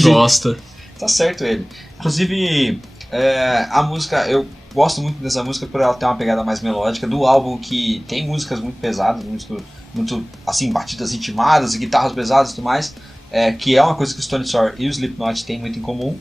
gosta. Tá certo ele. Inclusive, é, a música, eu gosto muito dessa música por ela ter uma pegada mais melódica. Do álbum que tem músicas muito pesadas, muito, muito assim, batidas ritmadas e guitarras pesadas e tudo mais. é, que é uma coisa que o Stone Sour e o Slipknot têm muito em comum.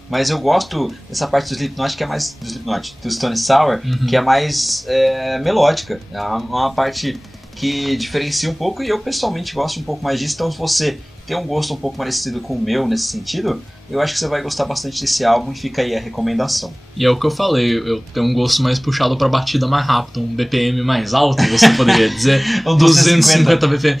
Mas eu gosto dessa parte do Slipknot que é mais. Do Slipknot, do Stone Sour, Uhum. que é mais é, melódica. É uma, uma parte que diferencia um pouco e eu pessoalmente gosto um pouco mais disso. Então, se você tem um gosto um pouco parecido com o meu nesse sentido, eu acho que você vai gostar bastante desse álbum e fica aí a recomendação. E é o que eu falei, eu tenho um gosto mais puxado pra batida mais rápida, um BPM mais alto, você poderia dizer. Um 250 BPM.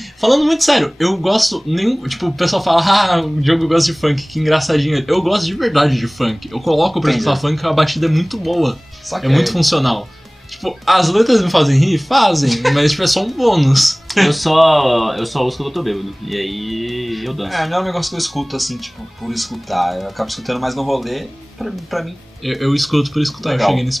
Falando muito sério, eu gosto nenhum. Tipo, o pessoal fala, ah, o Diogo gosta de funk, que engraçadinho. Eu gosto de verdade de funk. Eu coloco pra escutar funk, a batida é muito boa. Só que É muito funcional. Tipo, as letras me fazem rir? Fazem, mas tipo, é só um bônus. Eu só, eu só uso quando eu tô bêbado. E aí eu danço. É, não é um negócio que eu escuto assim, tipo, por escutar. Eu acabo escutando mais no rolê, pra, pra mim. Eu, eu escuto por escutar, Legal. eu cheguei nesse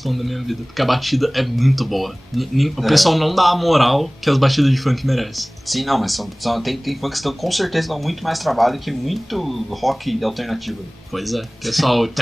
ponto da minha vida. Porque a batida é muito boa. Ni- O É. pessoal não dá a moral que as batidas de funk merecem. Sim, não, mas são, são- tem, tem funks que estão, com certeza dão muito mais trabalho que muito rock alternativo. Pois é. Pessoal.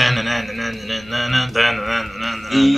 E...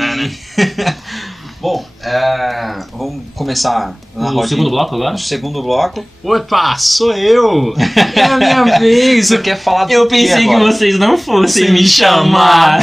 Bom, é, vamos começar na O segundo bloco agora? No segundo bloco. Opa, sou eu! É a minha vez! Você quer falar do Eu pensei que agora? vocês não fossem Sem me chamar.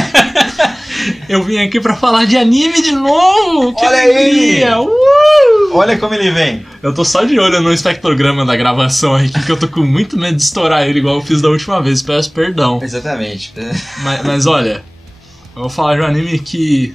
Eu vim aqui pra falar de anime de novo! Que Olha aí! alegria! Uh! Olha como ele vem. Eu tô só de olho no espectrograma da gravação aqui, que eu tô com muito medo de estourar ele, igual eu fiz da última vez. Peço perdão. Exatamente. Mas, mas olha, eu vou falar de um anime que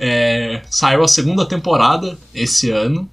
é, saiu a segunda temporada esse ano.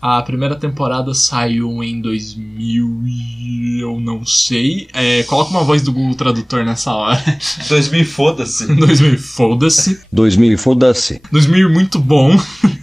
A primeira temporada saiu em 2000 e eu não sei. É, coloca uma voz do Google Tradutor nessa hora. 2000 foda-se. 2000, foda-se. 2000, foda-se. 2000 muito bom.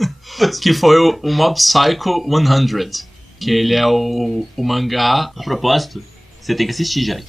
que foi o, o Mob Psycho 100. Que ele é o, o mangá. A propósito, você tem que assistir, Jack.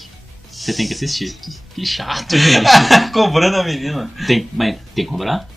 Você tem que assistir. Que chato, gente. Cobrando a menina. Tem, mas tem que cobrar?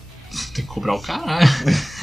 Tem que cobrar o caralho.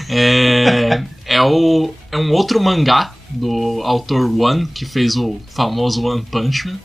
É, é, o, é um outro mangá do autor One, que fez o famoso One Punch Man.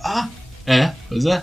Ah, É, pois é.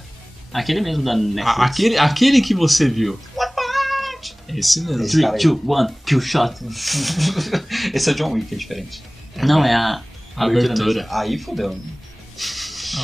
Aquele mesmo da Netflix. A- aquele, aquele que você viu. Esse mesmo. Esse cara 3, aí. 2, 1, kill shot. esse é o John Wick, é diferente. Não, é a A abertura. mesmo. abertura. Aí fodeu.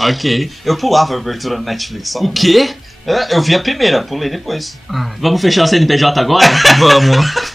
Ok. Eu pulava a abertura no Netflix só. O quê? É, Eu vi a primeira, pulei depois. Ah, Vamos fechar o CNPJ agora? vamos.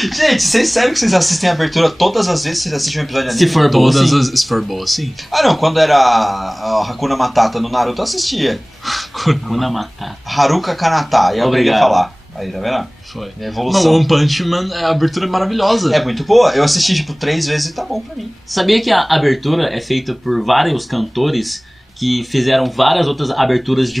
Gente, vocês sério que vocês assistem a abertura todas as vezes que vocês assistem um episódio de Se anime? for boa, Todas sim. as. Se for boa, sim. Ah não, quando era a Hakuna Matata no Naruto eu assistia. Hakuna Matata. Haruka Kanata, aí eu aprendi a Obrigado. falar. Aí, tá vendo? Foi. É Não, evolução. One Punch Man, a abertura é maravilhosa. É muito boa. Eu assisti tipo três vezes e tá bom pra mim. Sabia que a abertura é feita por vários cantores que fizeram várias outras aberturas de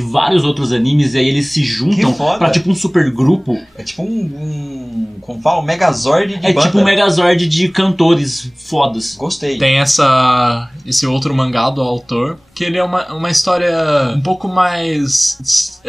vários outros animes e aí eles se juntam pra tipo um super grupo. É tipo um. um como fala? Um Megazord de É banda. tipo um megazord de cantores fodas. Gostei. Tem essa esse outro mangá do autor, que ele é uma, uma história um pouco mais.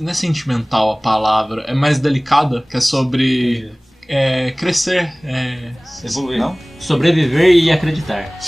não é sentimental a palavra, é mais delicada, que é sobre é, crescer. é, Evoluir, não? Sobreviver e acreditar.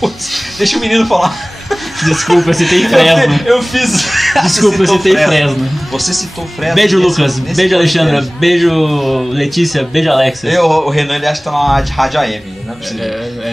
Putz, deixa o menino falar. Desculpa, você tem Eu, Fresno. fi- eu fiz. Desculpa, citou tem Fresno. Você citou Fresno. Beijo, nesse- Lucas. nesse Beijo, Alexandra. podcast. Beijo, Letícia. Beijo, Alexa. Eu, o Renan ele acha que tá na rádio AM, não é possível. é,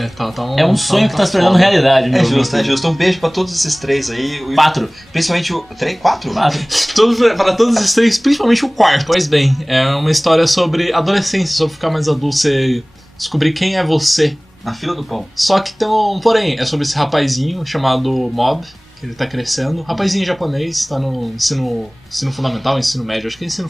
é, tá, tá um, É um sonho que tá se tornando realidade, É meu. justo, é justo. Um beijo pra todos esses três aí. O- Quatro. Principalmente o. Três? Quatro? Quatro. Todos, para todos esses três, principalmente o quarto. Pois bem, é uma história sobre adolescência, sobre ficar mais adulto, você descobrir quem é você. Na fila do pão. Só que tem um. Porém, é sobre esse rapazinho chamado Mob, que ele tá crescendo. Rapazinho japonês, tá no ensino, ensino fundamental, ensino médio, acho que é ensino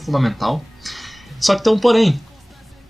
fundamental. Só que tem um porém.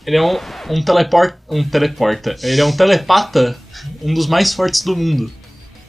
Ele é um, um teleport, um teleporta. Ele é um telepata, um dos mais fortes do mundo.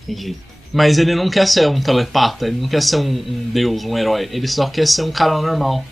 Entendi. Mas ele não quer ser um telepata, ele não quer ser um, um deus, um herói. Ele só quer ser um cara normal.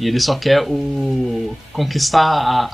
E ele só quer o. conquistar a,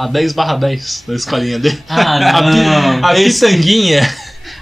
a, a 10 barra 10 da escolinha dele. Ah, A, não. a Esse- pitanguinha.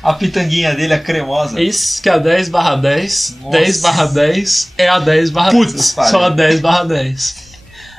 A pitanguinha dele é cremosa. Eis que a 10 barra 10, Nossa. 10 barra 10 é a 10 barra Putz, só a 10 barra 10.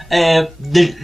É, de-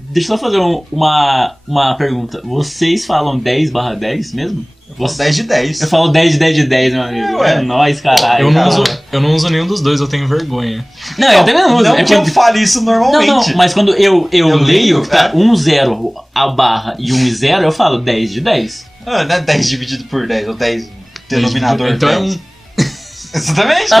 deixa eu só fazer um- uma, uma pergunta. Vocês falam 10 barra 10 mesmo? Você- 10 de 10. Eu falo 10 de 10 de 10, meu amigo. ué. É nóis, caralho. Eu não, cara. uso, eu não uso nenhum dos dois, eu tenho vergonha. Não, eu também não uso. Não é que eu fale isso Não, normalmente. não, mas quando eu, eu, Eu leio, que tá é. 1, 0 a barra e 1 e 0, eu falo 10 de 10. Ah, não é 10 dividido por 10, ou 10 denominador Então é 10. um. Exatamente. Tá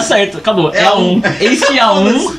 certo, acabou. É, É a um. 1. Eis que a 1.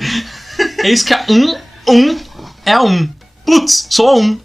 Eis que a 1, 1 é a 1. Putz, sou a 1.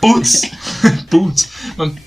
Putz. Putz.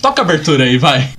Toca a abertura aí, vai.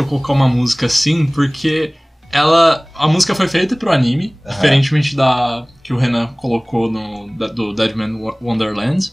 Eu colocar uma música assim, porque ela. A música foi feita pro anime, Aham. diferentemente da que o Renan colocou no da- do Deadman Wonderland.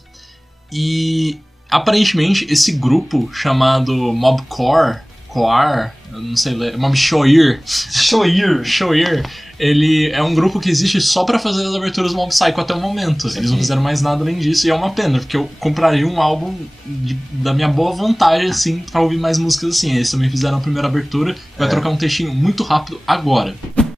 E aparentemente esse grupo chamado Mobcore, Coar, eu não sei ler, Mob Shoir. Shoir. Shoir. Ele é um grupo que existe só pra fazer as aberturas do Mob Psycho até o momento. Eles não fizeram mais nada além disso e é uma pena, porque eu compraria um álbum de- da minha boa vontade, assim, pra ouvir mais músicas assim. Eles também fizeram a primeira abertura. Vai É. trocar um textinho muito rápido agora.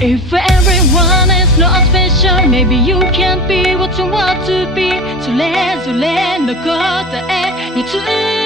If everyone is not special, maybe you can't be what you want to be. それぞれの答えにつか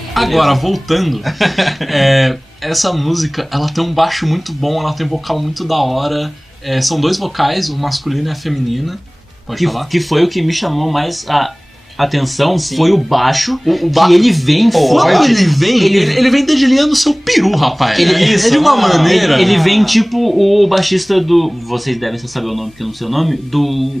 Agora, voltando, é, essa música ela tem um baixo muito bom, ela tem um vocal muito da hora. É, são dois vocais, o masculino e a feminina. Pode Que, falar? que foi o que me chamou mais a atenção, foi o baixo, ba- que ele vem forte. ele vem, ele, ele vem dedilhando o seu peru, rapaz. Ele, é, é de uma maneira. Ele, ele vem tipo o baixista do. Vocês devem saber o nome, porque eu não sei o nome. Do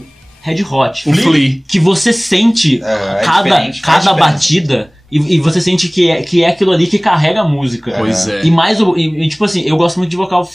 Red Hot. O Flea. Que você sente é cada, faz cada diferença. batida. E, e você sente que é, que é aquilo ali que carrega a música. Pois é. E mais o. E, e, tipo assim, eu gosto muito de vocal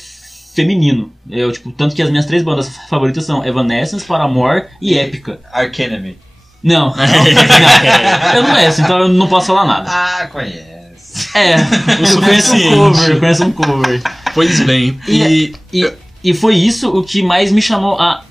feminino. Eu, tipo, tanto que as minhas três bandas favoritas são Evanescence, Paramore e Épica. Arcanemy. Não, não, não. Eu não conheço, então eu não posso falar nada. Ah, conhece. É, eu conheço um cover, eu conheço um cover. Pois bem, E, e, e foi isso o que mais me chamou a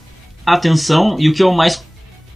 atenção e o que eu mais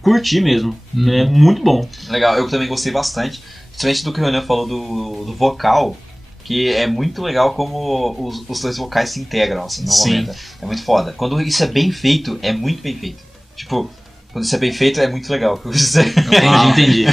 curti mesmo. É muito bom. Legal, eu também gostei bastante. Principalmente do que o Renan falou do, do vocal, que é muito legal como os, os dois vocais se integram, assim, no Sim. momento. É muito foda. Quando isso é bem feito, é muito bem feito. Tipo, quando isso é bem feito, é muito legal. o que eu quis dizer. Entendi.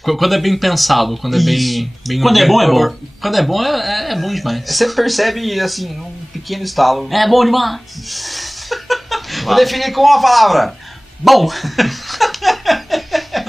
Qu- Quando é bem pensado, quando é bem, bem. Quando é bom, é bom. Quando é bom, é, é- é bom demais. Você percebe, assim, um pequeno estalo. É bom demais. Vou definir com uma palavra. Bom.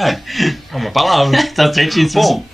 É uma palavra. tá certíssimo. Bom,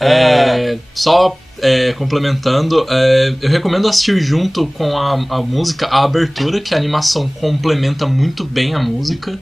É, só é, complementando, é, eu recomendo assistir junto com a, a música a abertura, que a animação complementa muito bem a música.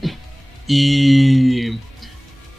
E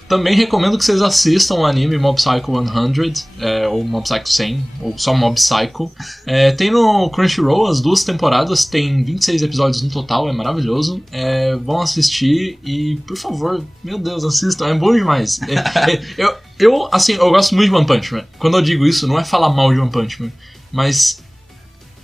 também recomendo que vocês assistam o anime Mob Psycho 100, é, ou Mob Psycho 100, ou só Mob Psycho. É, tem no Crunchyroll as duas temporadas, tem 26 episódios no total, é maravilhoso. É, vão assistir e, por favor, meu Deus, assistam, é bom demais. É, é, eu, eu, assim, eu gosto muito de One Punch Man. Quando eu digo isso, não é falar mal de One Punch Man, mas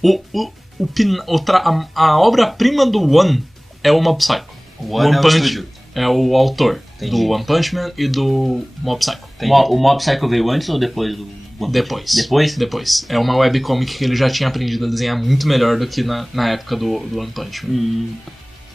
o, o, o, pin- o tra- a, a obra-prima do One é o Mob Psycho. O One é estúdio. é o autor Entendi. do One Punch Man e do Mob Psycho. O, Mo- o Mob Psycho veio antes ou depois do. One Punch? Depois. Depois? Depois. É uma webcomic que ele já tinha aprendido a desenhar muito melhor do que na, na época do, do One Punch Man. Hum.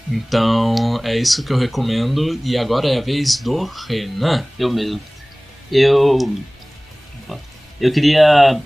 Então é isso que eu recomendo. E agora é a vez do Renan. Eu mesmo. Eu. Eu queria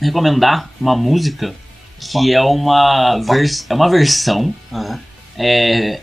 recomendar uma música que é uma, vers... é uma versão. Ah, É,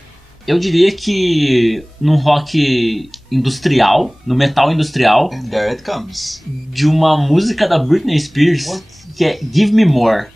eu diria que num rock industrial, no metal industrial, And there it comes. de uma música da Britney Spears que é Give Me More.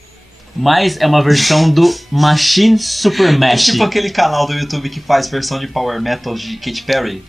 Mas é uma versão do Machine Super É Mash. tipo aquele canal do YouTube que faz versão de power metal de Katy Perry.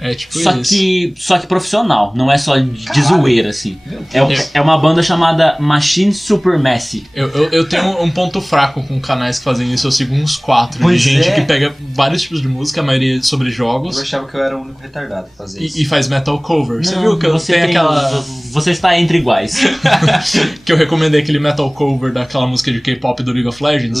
É tipo Só isso. que, só que profissional, não é só de, Caralho. zoeira, assim. É, é uma banda chamada Machine Super Massy. Eu, eu, eu tenho um ponto fraco com canais que fazem isso. Eu sigo uns quatro Pois de gente é. que pega vários tipos de música, a maioria sobre Eu jogos, achava que eu era o único retardado que fazia isso. e, e faz metal cover. Você Não, viu que eu você tenho tem- aquela. Você está entre iguais. que eu recomendei aquele metal cover daquela música de K-pop do League of Legends,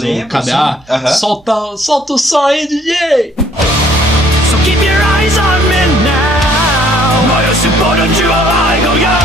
Lembro, o KDA. Solta, solta o som aí, DJ! So keep your eyes on me now 迷うしぼるじは愛が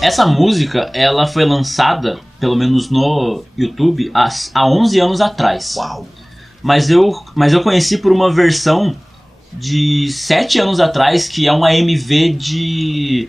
Essa música, ela foi lançada, pelo menos no YouTube, há, há 11 anos atrás. Uau! Mas eu, mas eu conheci por uma versão de 7 anos atrás, que é uma MV de...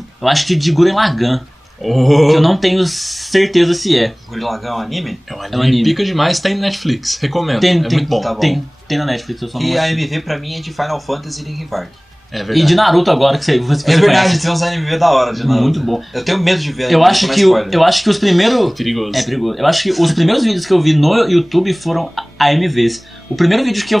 Eu acho que de Guren Lagann. Oh. Que eu não tenho certeza se é. Gurren Lagann é um anime? É um É um anime, anime. pica demais, tem Netflix, recomendo. Tem, é tem, muito bom. tá bom. Tem, tem na Netflix, eu só não E a. MV pra mim é de Final Fantasy e Linkin Park. É E verdade. de Naruto agora, que você, você É verdade, conhece. tem uns MV da hora de Naruto. Muito bom. Eu tenho medo de ver Eu anime, acho, que, o- eu acho que os primeiros... Perigoso. É perigoso. Eu acho que os primeiros vídeos que eu vi no YouTube foram AMVs. O primeiro vídeo que eu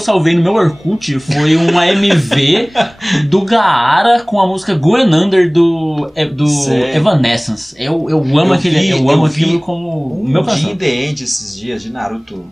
salvei no meu Orkut foi um AMV do Gaara com a música Going Under do, é, do Sei. Evanescence. Eu, eu amo, Eu aquele, vi- eu amo eu aquilo como Um meu dia coração. the End esses dias de Naruto.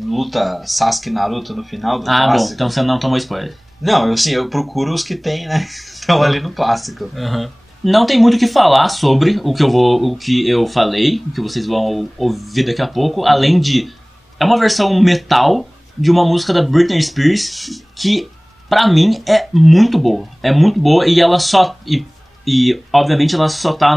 Luta Sasuke e Naruto no final do Ah, bom, clássico. então você não tomou spoiler. Não, eu sim, eu procuro os que tem, né? Estão ali no clássico. Aham. Não tem muito o que falar sobre o que eu vou, o que eu falei, o que vocês vão ouvir daqui a pouco, além de é uma versão metal de uma música da Britney Spears que pra mim é muito boa. É muito boa e ela só e, e obviamente ela só tá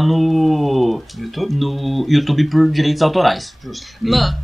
no YouTube? no YouTube por direitos autorais. Justo. Na-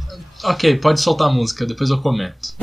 Ok, pode soltar a música, depois eu comento.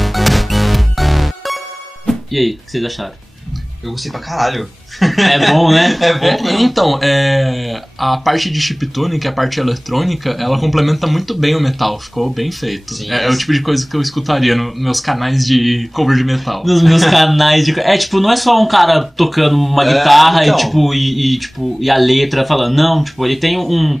Gostei pra caralho. É bom, né? É bom. É, mesmo. então, é, a parte de chiptune, que é a parte eletrônica, ela complementa muito bem o metal, ficou bem feito. Sim, é, é o tipo de coisa que eu escutaria nos meus canais de cover de metal. Nos meus canais de. É, tipo, não é só um cara tocando uma É, guitarra então. e, tipo, e, e, tipo, e a letra falando. Não, tipo, ele tem um,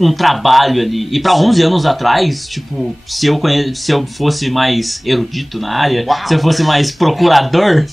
um trabalho ali. E pra 11 anos atrás, tipo, se eu, conhe... se eu fosse mais erudito na área, Uau. se eu fosse mais procurador,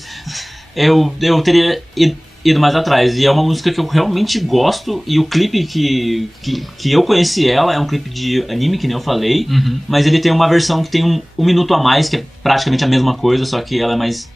eu, eu teria ido, mais atrás. E é uma música que eu realmente gosto. E o clipe que, que, que eu conheci ela é um clipe de anime, que nem eu falei. Uhum. Mas ele tem uma versão que tem um, um minuto a mais, que é praticamente a mesma coisa, só que ela é mais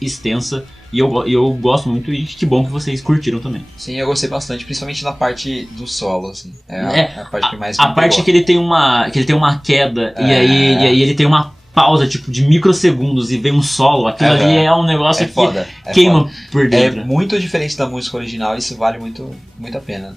extensa. E eu, e eu gosto muito, e que bom que vocês curtiram também. Sim, eu gostei bastante, principalmente na parte do solo, assim. É, a- É, a, parte que mais A me parte pegou. que ele tem uma. que ele tem uma queda e, É. aí, e aí ele tem uma pausa, tipo, de microsegundos e vem um solo, aquilo Aham. ali é um negócio É que foda, é queima foda. por É dentro. muito diferente da música original e isso vale muito, muito a pena.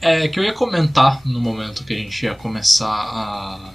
É que eu ia comentar no momento que a gente ia começar a,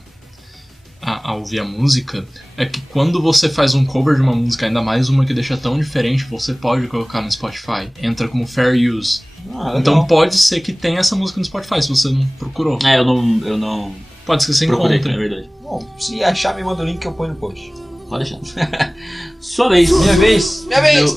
a, a ouvir a música, é que quando você faz um cover de uma música, ainda mais uma que deixa tão diferente, você pode colocar no Spotify. Entra como fair use. Ah. Então pode ser que tenha essa música no Spotify, se você não procurou. É, eu não. Eu não Pode ser que você procurei, encontre. é verdade. Bom, se achar, me manda o link que eu ponho no post. Pode deixar. Sua vez. Minha vez! Minha vez!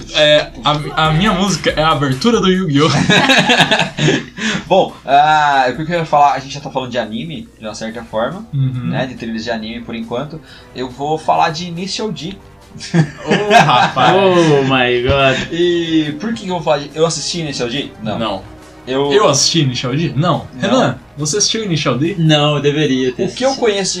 É, a, a minha música é a abertura do Yu-Gi-Oh! Bom, ah, o que eu ia falar, a gente já tá falando de anime, de uma certa forma, Uhum. né? De trilhas de anime por enquanto. Eu vou falar de Initial D. Ô, rapaz! Oh my god. E por que que eu vou falar de. Eu assisti Initial D? Não. Não. Eu, Eu assisti Initial D? Não. Não. Renan, você assistiu Initial D? Não, eu deveria ter. O que eu conheço de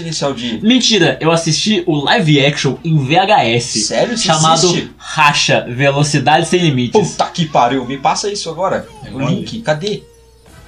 Initial D? Mentira, eu assisti o live action em VHS. Sério? Chamado existe? Racha Velocidade Sem Limites. Puta que pariu, me passa isso agora. O Olha. link, cadê?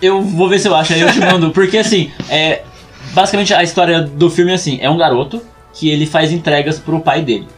Eu vou ver se eu acho, aí eu te mando. Porque assim, é. Basicamente a história do filme é assim: é um garoto que ele faz entregas pro pai dele.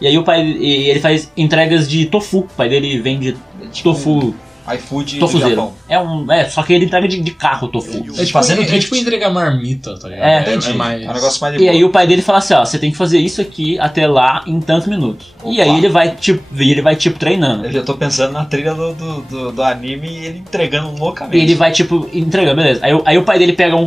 E aí o pai. Ele faz entregas de tofu. O pai dele vende Tipo, tofu. iFood do. Japão. É um. É, só que ele entrega de, de carro tofu. É tipo, Fazendo é drift. tipo entregar marmita, tá ligado? É. Entendi. mais... É um negócio mais de E boa. aí o pai dele fala assim, ó, você tem que fazer isso aqui até lá em tantos minutos. E Opa. aí ele vai, tipo, e ele vai, tipo, treinando. Eu já tô pensando na trilha do, do, do, do anime e ele entregando loucamente. E ele vai, tipo, entregando, beleza. Aí, o- aí o pai dele pega um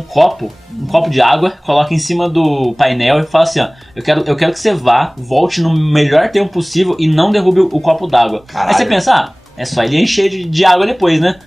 copo, um copo de água, coloca em cima do painel e fala assim, ó, eu quero, eu quero que você vá, volte no melhor tempo possível e não derrube o, o copo d'água. Aí você pensa, ah, é só ele encher de, de água depois, né?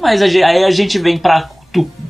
Mas a aí a gente vem pra,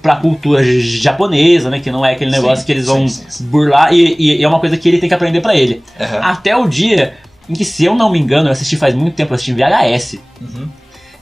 pra cultura japonesa, né? Que não é aquele Sim, negócio que eles sim, vão sim, sim. burlar e, e é uma coisa que ele tem que aprender pra ele. Aham. Até o dia em que, se eu não me engano, eu assisti faz muito tempo, eu assisti em VHS. Uhum.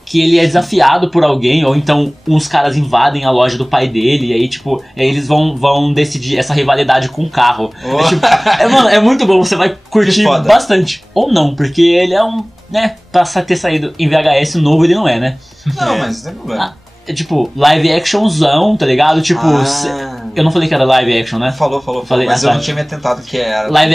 Que ele é desafiado por alguém, ou então uns caras invadem a loja do pai dele, e aí, tipo, aí eles vão, vão decidir essa rivalidade com o carro. Oh. É, tipo, é, mano, é muito bom, você vai curtir bastante. Ou não, porque ele é um, né, pra sa- ter saído em VHS novo, ele não é, né? Não, mas não tem problema. Ah, É tipo, live actionzão, tá ligado? Tipo, se- Ah. eu não falei que era live action, né? Falou, falou, falou. Falei, mas ah, eu tá. não tinha me atentado que era. Live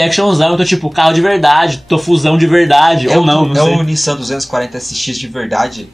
actionzão, então, tipo, carro de verdade, tofuzão de verdade, é ou o, não, não é sei. o Nissan 240 SX de verdade.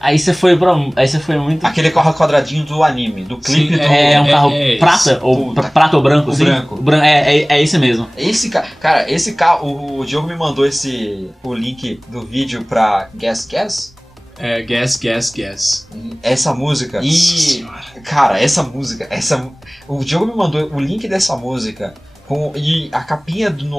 Aí você foi pra. Aí você foi muito. Aquele carro quadradinho do anime, do clipe Sim, do. É, um é- carro é esse. prata, ou Puta. pra- prata ou branco, O assim? branco. O bran- é, é, é esse mesmo. Esse ca... cara, esse carro, o, Diogo me mandou esse o link do vídeo pra Guess Guess, É, guess, guess, guess. essa música. E cara, essa música, essa o Diogo me mandou o link dessa música com e a capinha do- no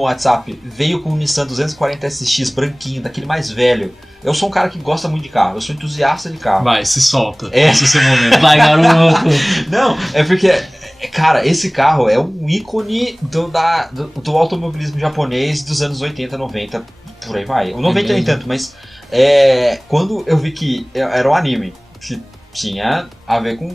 WhatsApp veio com o Nissan 240 SX branquinho, daquele mais velho. Eu sou um cara que gosta muito de carro, eu sou entusiasta de carro. Vai, se solta. É. Esse é o seu momento. Vai, garoto. Não, é porque, é, cara, esse carro é um ícone do, da, do, do automobilismo japonês dos anos 80, 90, por aí vai. O 90 nem mesmo? tanto, mas é, quando eu vi que era um anime que tinha a ver com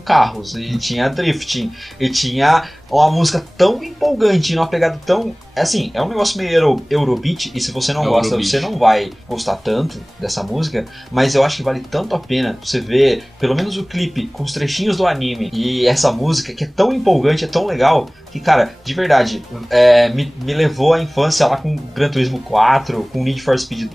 carros, e tinha drifting, e tinha uma música tão empolgante, numa pegada tão. Assim, é um negócio meio euro, Eurobeat, e se você não gosta, Eurobeat. você não vai gostar tanto dessa música, mas eu acho que vale tanto a pena você ver pelo menos o clipe com os trechinhos do anime e essa música que é tão empolgante, é tão legal, que cara, de verdade, é, me, me levou à infância lá com Gran Turismo 4, com Need for Speed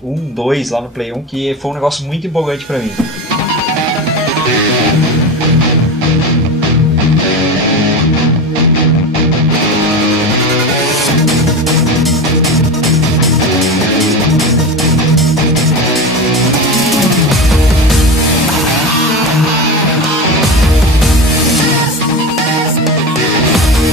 1, 2 lá no Play 1, que foi um negócio muito empolgante pra mim.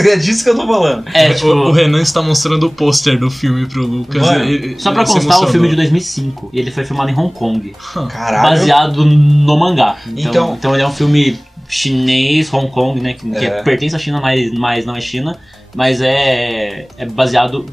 Isso é disso que eu tô falando. É, tipo, O, o Renan está mostrando o pôster do filme pro Lucas. Mano, e- e- só pra constar, o filme é de emocionou. 2005. E ele foi filmado em Hong Kong. Caralho. Baseado no mangá. Então, Então- então, ele é um filme chinês, Hong Kong, né? Que, que É. pertence à China, mas, mas não é China. Mas é, é baseado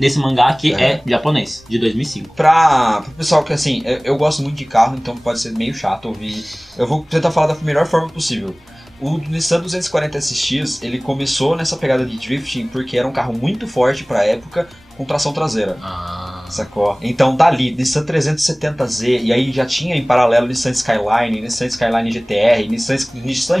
nesse mangá que É. é, japonês, de 2005. Pra, pro pessoal que assim, eu, eu gosto muito de carro, então pode ser meio chato ouvir. Eu vou tentar falar da melhor forma possível. O Nissan 240 SX, ele começou nessa pegada de drifting porque era um carro muito forte pra época, com tração traseira. Ah, Sacou? Então dali, Nissan 370Z, e aí já tinha em paralelo Nissan Skyline, Nissan Skyline GTR, Nissan, Nissan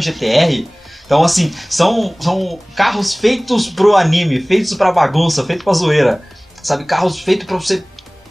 GTR. Então assim, são, são carros feitos pro anime, feitos pra bagunça, feitos pra zoeira. Sabe, carros feitos pra você,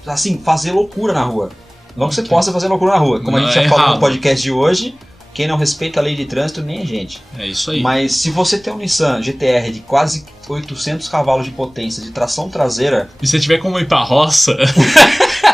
assim, fazer loucura na rua. Não que você possa fazer loucura na rua. Como a Não, gente é já falou errado. no podcast de hoje, quem não respeita a lei de trânsito nem a gente. é isso aí. Mas se você tem um Nissan GTR de quase 800 cavalos de potência, de tração traseira, E se tiver como ir pra roça,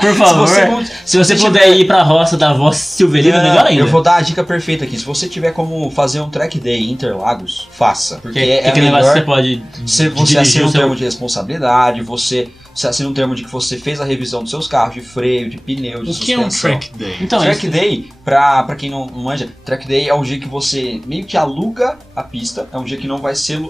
Por favor, você se você, se você puder tiver- ir pra roça da voz Silverina, É, melhor ainda. Eu vou dar a dica perfeita aqui. Se você tiver como fazer um track day em Interlagos, faça. Porque Que, é que, melhor. você pode Você, di- você o um termo de responsabilidade, você, você assina um termo de que você fez a revisão dos seus carros, de freio, de pneu, de o que é um suspensão. track day? Então, track isso- day, pra, pra quem não não manja, track day é um dia que você meio que aluga a pista, é um dia que não vai ser,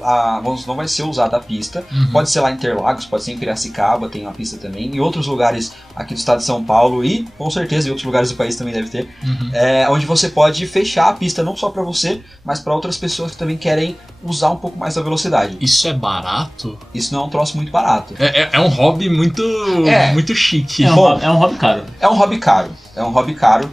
a, vamos- não vai ser usada a pista. Uhum. Pode ser lá em Interlagos, pode ser em Piracicaba, tem uma pista também. Em outros lugares aqui do estado de São Paulo e com certeza em outros lugares do país também deve ter. Uhum. É, onde você pode fechar a pista não só pra você, mas pra outras pessoas que também querem usar um pouco mais da velocidade. Isso é barato? Isso não é um troço muito barato. É, é- é um hobby muito, É. muito chique. É um, Bom. hobby- é um hobby caro. É um hobby caro. É um hobby caro,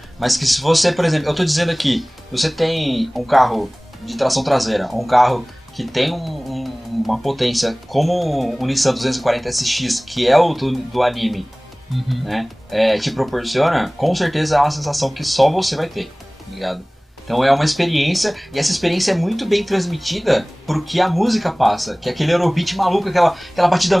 mas que se você, por exemplo, eu tô dizendo aqui, você tem um carro de tração traseira, um carro que tem um- um- uma potência como o Nissan 240 SX, que é o do, do anime, Uhum. né? É, te proporciona, com certeza é uma sensação que só você vai ter, tá ligado? Então é uma experiência, e essa experiência é muito bem transmitida pro que a música passa, que é aquele Eurobeat maluco, aquela, aquela batida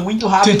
muito rápida. E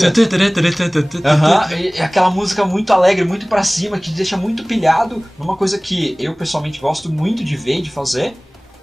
e aquela música muito alegre, muito pra cima, que deixa muito pilhado numa coisa que eu pessoalmente gosto muito de ver e de fazer.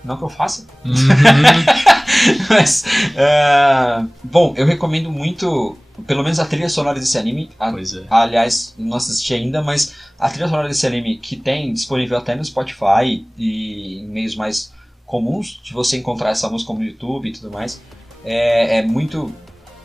Não que eu faça. Uhum. Mas, é, bom, eu recomendo muito, pelo menos a trilha sonora desse anime. A- Pois é. aliás, não assisti ainda, mas a trilha sonora desse anime, que tem disponível até no Spotify e em meios mais comuns de você encontrar essa música como no YouTube e tudo mais, é, é muito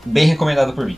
bem recomendada por mim.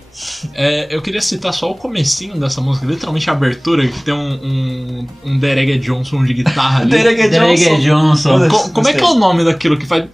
É, eu queria citar só o comecinho dessa música, literalmente a abertura, que tem um, um, um Derek Johnson de guitarra ali. Derek Johnson. Olha, Co- como é que é o nome daquilo que faz.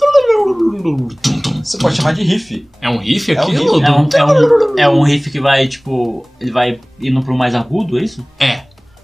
Você pode chamar de riff. É um riff É um aquilo? riff. É um, é, um, é um riff que vai, tipo, ele vai indo pro mais agudo, é isso? É.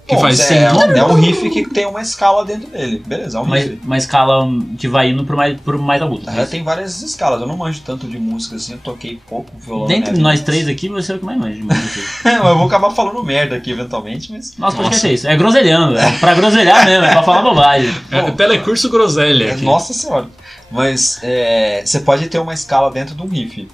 Que Bom, faz. é, é um riff que tem uma escala dentro dele. Beleza, é um Uma, riff. uma escala que vai indo pro mais, pro mais agudo. Verdade, tem várias escalas. Eu não manjo tanto de música assim, eu toquei pouco violão. Dentre minha nós três aqui, você é o que mais manja de música. eu vou acabar falando merda aqui eventualmente, mas. Nossa, podcast é isso. É groselhando. É pra groselhar mesmo, é pra falar bobagem. É, telecurso groselha É, aqui. nossa senhora. Mas é, você pode ter uma escala dentro de um riff,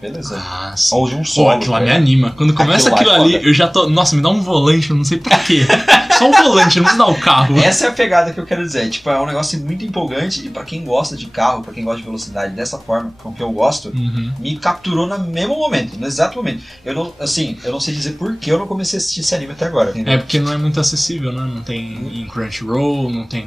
beleza? Ah, sim. Ou de um Pô, solo. aquilo lá me né? anima. Quando começa Aquilo aquilo, é ali, foda. eu já tô. Nossa, me dá um volante, eu não sei pra quê. Só um volante, não precisa dar o carro. Essa é a pegada que eu quero dizer. Tipo, é um negócio muito empolgante e pra quem gosta de carro, pra quem gosta de velocidade dessa forma, com que eu gosto, Uhum. me capturou no mesmo momento, no exato momento. Eu não, assim, eu não sei dizer por que eu não comecei a assistir esse anime até agora. entendeu? É porque não é muito acessível, né? Não tem em Crunchyroll, não tem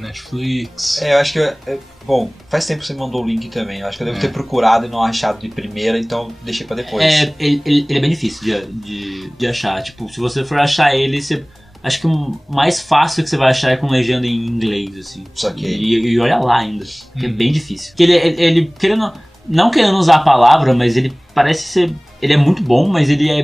Netflix. É, eu acho que. eu- eu- bom, faz tempo que você me mandou o link também. Eu acho que eu devo É. ter procurado e não achado de primeira, então deixei pra depois. É, ele, ele- ele é bem difícil de, de, de achar. Tipo, se você for achar ele, você. Acho que o mais fácil que você vai achar é com legenda em inglês, assim. Só que. E, e olha lá ainda. Que é Hum. bem difícil. Que ele, ele, ele querendo. Não querendo usar a palavra, mas ele parece ser. Ele é muito bom, mas ele é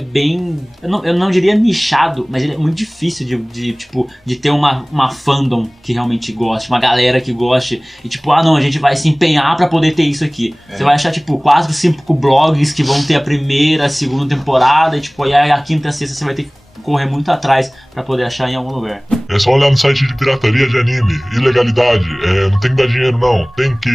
bem. Eu não, eu não diria nichado, mas ele é muito difícil de, de, tipo, de ter uma, uma fandom que realmente goste, uma galera que goste. E tipo, ah não, a gente vai se empenhar pra poder ter isso aqui. É. Você vai achar, tipo, quatro, cinco blogs que vão ter a primeira, a segunda temporada, e tipo, aí a quinta e a sexta você vai ter que correr muito atrás pra poder achar em algum lugar. É só olhar no site de pirataria de anime. Ilegalidade. É, não tem que dar dinheiro, não. Tem que,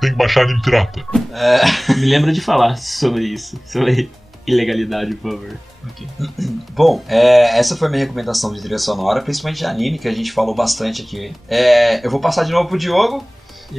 tem que baixar anime pirata. É, Me lembra de falar sobre isso, sobre ilegalidade, por favor. Ok. Bom, é, essa foi a minha recomendação de trilha sonora, principalmente de anime, que a gente falou bastante aqui. É, eu vou passar de novo pro Diogo.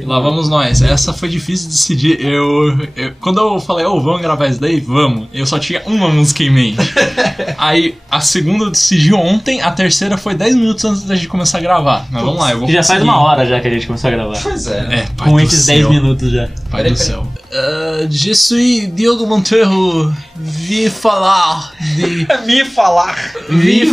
Lá vamos nós. Essa foi difícil de decidir. Eu, eu- quando eu falei, ô, vamos gravar isso daí? Vamos. Eu só tinha uma música em mente. Aí a segunda eu decidi ontem, a terceira foi 10 minutos antes da gente começar a gravar. Mas vamos lá, eu vou já faz conseguir. uma hora já que a gente começou a gravar. Pois é. É, pai Com do esses céu. 10 minutos já. Pai do céu. Uh, je suis Diogo Monteiro. Vi falar de. Me falar. Vi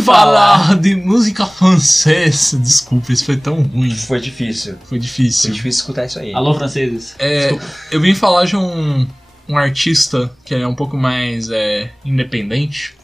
falar de música francesa. Desculpa, isso foi tão ruim. Foi difícil. Foi difícil. Foi difícil escutar isso aí. Alô, franceses. É, eu vim falar de um, um artista que é um pouco mais é, independente.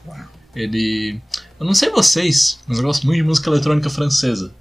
Ele. Eu não sei vocês, mas eu gosto muito de música eletrônica francesa.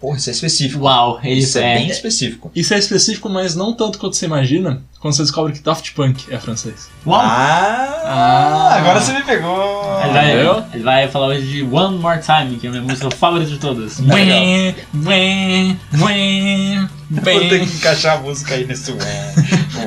Porra, isso é específico. Uau, ele Isso é é. bem específico. Isso é específico, mas não tanto quanto você imagina quando você descobre que Daft Punk é francês. Uau! Ah, Ah. agora você me pegou. Ele vai, ele vai falar hoje de One More Time, que é a minha música favorita de todas. Ué, ué, ué, Vou ter que encaixar a música aí nesse ué.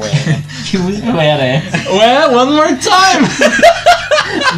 Ué. Que música era essa? Ué, one more time!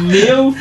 Meu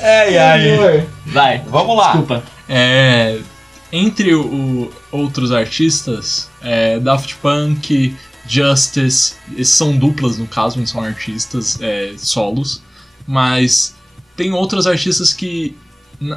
Ai, ai. amor. Vai, Vamos lá. desculpa. É, entre o, outros artistas, é, Daft Punk, Justice, são duplas no caso, não são artistas é, solos, mas tem outros artistas que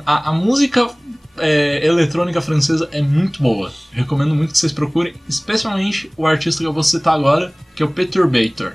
a, a música é, eletrônica francesa é muito boa. Recomendo muito que vocês procurem, especialmente o artista que eu vou citar agora, que é o Perturbator.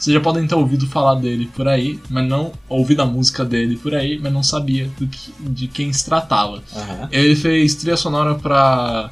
Vocês já podem ter ouvido falar dele por aí, mas não ouvido a música dele por aí, mas não sabia do que- de quem se tratava. Aham. Ele fez trilha sonora pra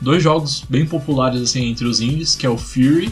dois jogos bem populares assim entre os indies, que é o Fury,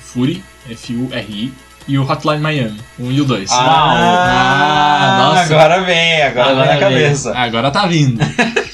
Fury, F-U-R-I, e o Hotline Miami, o 1 e o 2. Ah, nossa. agora vem, agora, Agora vem na vem. cabeça. Agora tá vindo.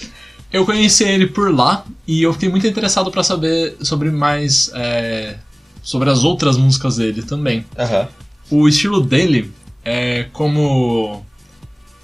eu conheci ele por lá e eu fiquei muito interessado pra saber sobre mais. é, sobre as outras músicas dele também. Aham. O estilo dele é como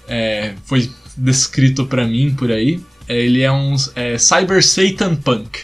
é, foi descrito pra mim por aí. é, Ele é um é, Cyber Satan Punk.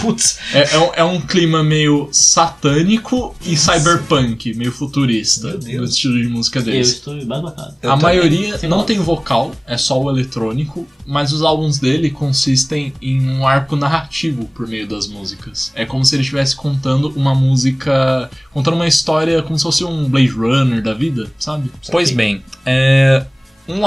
Putz. É, é um, é um clima meio satânico e cyberpunk, meio futurista, no estilo de música Eu deles. estou embasbacado. Eu a maioria não tem vocal, é só o eletrônico, mas os álbuns dele consistem em um arco narrativo por meio das músicas. É como se ele estivesse contando uma música. contando uma história como se fosse um Blade Runner da vida, sabe? Pois bem, é. Um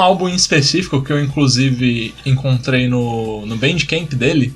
álbum em específico que eu inclusive encontrei no, no Bandcamp dele.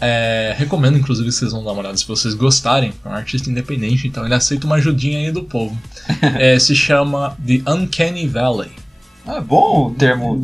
É, recomendo, inclusive, que vocês vão dar uma olhada se vocês gostarem. É um artista independente, então ele aceita uma ajudinha aí do povo. É, se chama The Uncanny Valley. Ah, bom o termo.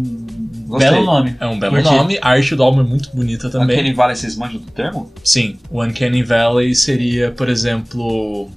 Gostei. Belo nome. É um belo Curti. nome, a arte do álbum é muito bonita também. Aquele vale, vocês manjam do termo? Sim, o Uncanny Valley seria, por exemplo.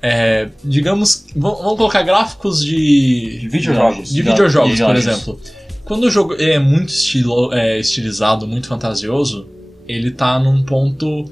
é, digamos. Vamos vamos colocar gráficos de. De videojogos. De videojogos, De por jogos. exemplo. Quando o jogo é muito estilo, é, estilizado, muito fantasioso, ele tá num ponto.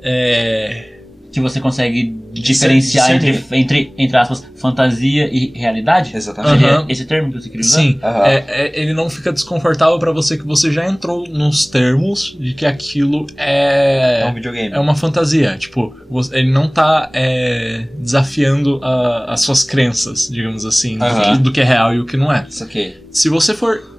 É, Que você consegue diferenciar entre, entre, entre aspas, fantasia e realidade? Exatamente. Seria Aham. esse termo que você queria usar? Sim, Aham. é- é- ele não fica desconfortável pra você que você já entrou nos termos de que aquilo é. É um videogame. É uma fantasia, tipo, você- ele não tá é, desafiando a- as suas crenças, digamos assim, do, Aham. que, do que é real e o que não é. Isso aqui. Se você for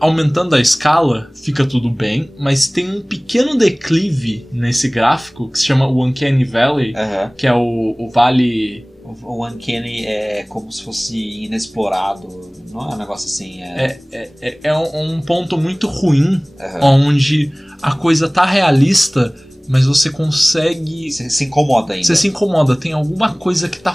aumentando a escala, fica tudo bem, mas tem um pequeno declive nesse gráfico que se chama o Uncanny Valley, que é o, o vale. O, Uncanny é como se fosse inexplorado. Não é um negócio assim. É. É, é, é um, um ponto muito ruim, Aham. onde a coisa tá realista, mas você consegue. Você se incomoda ainda. Você se incomoda, tem alguma coisa que tá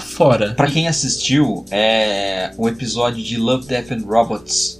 fora. Pra quem assistiu, é o episódio de Love, Death and Robots.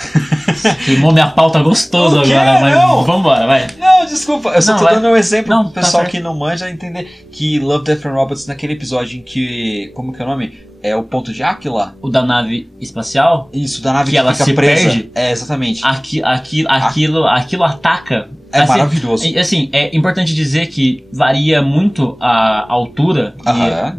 Queimou minha pauta gostoso agora, mas Não. vambora, vai. Não, desculpa, eu só Não, tô vai. dando um exemplo Não, pro tá pessoal certo. que não manja entender que Love, Death and Robots, naquele episódio em que. Como que é o nome? É o ponto de Aquila? O da nave espacial, Isso, da nave Que que, ela se presa. perde? É, exatamente. aqui, aqui, aquilo, aquilo ataca. é assim, maravilhoso. Assim, é importante dizer que varia muito a altura Aham,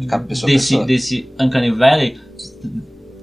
de cada pessoa desse, pessoa. desse Uncanny Valley.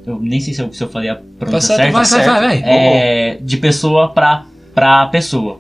Eu nem sei se eu, se eu falei a Tá pronúncia certo, certa. vai, vai, vai, vai. é, de pessoa pra, pra pessoa.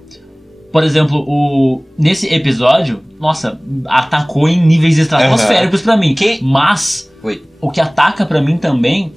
Por exemplo, o, nesse episódio, nossa, atacou em níveis estratosféricos pra mim. Quem- Mas Oi. o que ataca pra mim também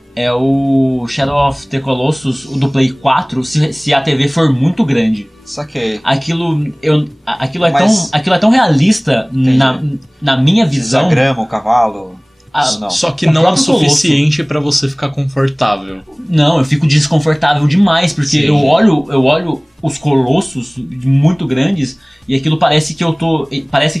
é o Shadow of the Colossus, o do Play 4, se, se a TV for muito grande. Saquei. Aquilo, eu, aquilo, é, Mas- tão, aquilo é tão realista na, na minha visão. Desagrama o cavalo. Ah, não. Só que O não é o próprio Colosso. suficiente pra você ficar confortável. Não, eu fico desconfortável demais, porque Sim. eu olho, eu olho os colossos muito grandes e aquilo parece que eu tô. Parece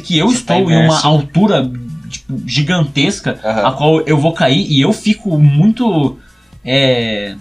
que eu Você tá estou em uma altura tipo, gigantesca, Aham. a qual eu vou cair e eu fico muito. É,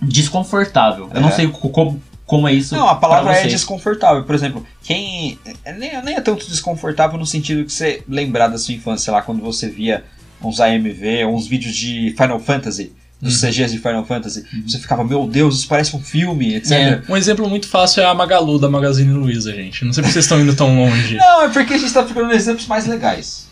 desconfortável. Eu não É. sei co- como, como é isso. Não, a palavra é desconfortável. Por exemplo, quem. Nem, nem é tanto desconfortável no sentido que você lembrar da sua infância, lá, quando você via uns AMV, uns vídeos de Final Fantasy, dos Uhum. CGs de Final Fantasy, você ficava, meu Deus, isso parece um filme, etc. É. Um exemplo muito fácil é a Magalu da Magazine Luiza, gente. Não sei porque vocês estão indo tão longe. Não, é porque a gente tá procurando exemplos mais legais.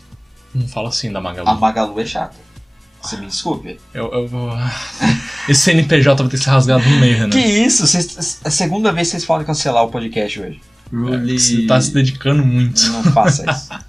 Não fala assim da Magalu. A Magalu é chata. Você me desculpe. Eu, eu vou. Esse CNPJ vai ter que ser rasgado no meio, Renan. Que isso? Vocês- é a segunda vez que vocês podem cancelar o podcast hoje. Really- Você tá se dedicando muito. Não faça isso.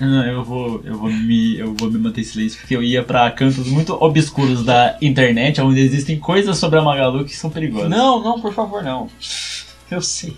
Não, eu vou, eu vou me, eu vou me manter em silêncio porque eu ia pra cantos muito obscuros da internet, onde existem coisas sobre a Magalu que são perigosas. não, não, por favor, não. Eu sei.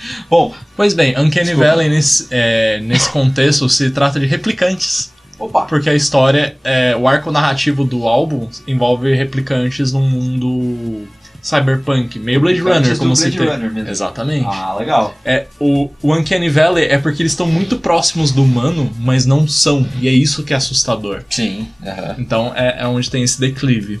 Bom, Pois bem, Uncanny Desculpa. Valley nesse, é, nesse contexto se trata de replicantes. Opa. Porque a história, é, o arco narrativo do álbum envolve replicantes num mundo cyberpunk, meio Blade Runner, como Blade. Runner mesmo. Exatamente. Ah, legal. É, o, o Uncanny Valley é porque eles estão muito próximos do humano, mas não são. E é isso que é assustador. Sim. aham. Então é, é onde tem esse declive.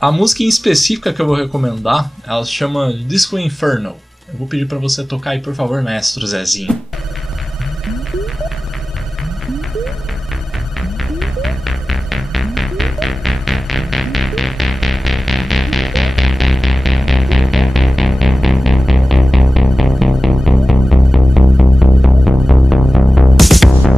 A música em específica que eu vou recomendar, ela se chama Disco Infernal. Eu vou pedir pra você tocar aí, por favor, mestre Zezinho.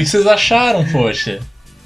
Que, que vocês acharam, poxa?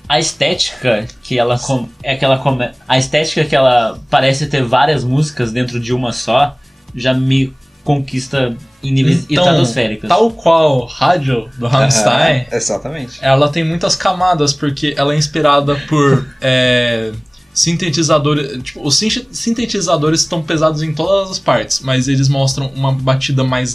A estética que ela com- é que ela come, a estética que ela parece ter várias músicas dentro de uma só já me conquista em níveis Então, estratosféricos. Tal qual Rádio do Rammstein, Aham, exatamente. ela tem muitas camadas, porque ela é inspirada por é, sintetizadores. Tipo, os sin- sintetizadores estão pesados em todas as partes, mas eles mostram uma batida mais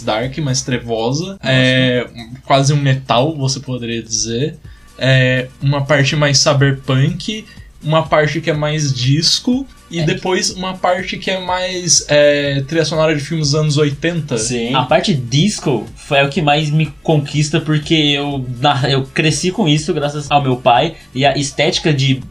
dark, mais trevosa, é, quase um metal, você poderia dizer. É, uma parte mais cyberpunk, uma parte que é mais disco. E depois uma parte que é mais é, trilha sonora de filmes dos anos 80. Sim. A parte disco foi o que mais me conquista porque eu, na- eu cresci com isso graças ao meu pai e a estética de,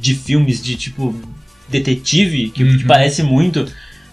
de filmes de tipo detetive, que, que parece muito.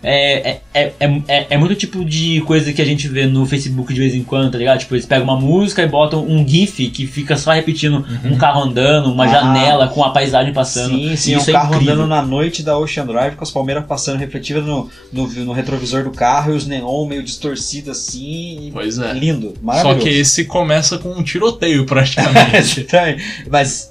É, é, é, é, é muito tipo de coisa que a gente vê no Facebook de vez em quando, tá ligado? Tipo, eles pegam uma música e botam um GIF que fica só repetindo um carro andando, uma Ah. janela com a paisagem passando. Sim, sim, Isso um é carro incrível. andando na noite da Ocean Drive com as palmeiras passando refletidas no, no, no retrovisor do carro e os neon meio distorcidos assim. e Pois é. Lindo, Só maravilhoso. que esse começa com um tiroteio praticamente. Mas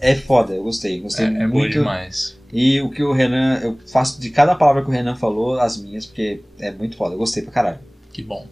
é foda, eu gostei, gostei É- é bom muito. demais. E o que o Renan, eu faço de cada palavra que o Renan falou, as minhas, porque é muito foda, eu gostei pra caralho. Que bom.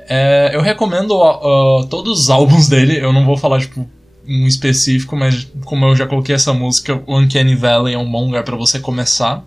É, eu recomendo ó, todos os álbuns dele, eu não vou falar tipo um específico, mas como eu já coloquei essa música, o Uncanny Valley é um bom lugar pra você começar.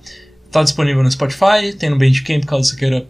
Tá disponível no Spotify, tem no Bandcamp caso você queira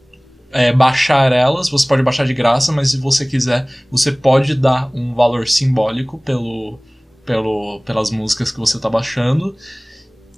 é, baixar elas, você pode baixar de graça, mas se você quiser, você pode dar um valor simbólico pelo, pelo, pelas músicas que você tá baixando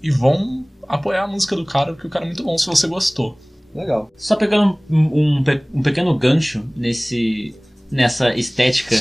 e vão apoiar a música do cara, porque o cara é muito bom se você gostou. Legal. Só pegando um, um, um pequeno gancho nesse, nessa estética.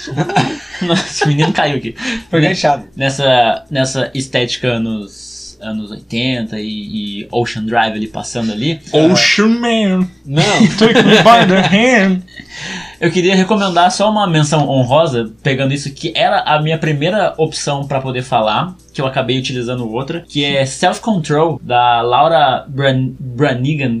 Nossa, o menino caiu aqui. Foi ganchado. Nessa, nessa estética anos, anos 80 e, e Ocean Drive ali passando ali. Ocean Man! Não! Take me by the hand! Eu queria recomendar só uma menção honrosa, pegando isso que era a minha primeira opção pra poder falar, que eu acabei utilizando outra, que é Self Control, da Laura Bran Branigan,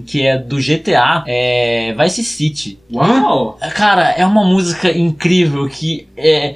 que é do GTA é, Vice City. Uau! Cara, é uma música incrível que é-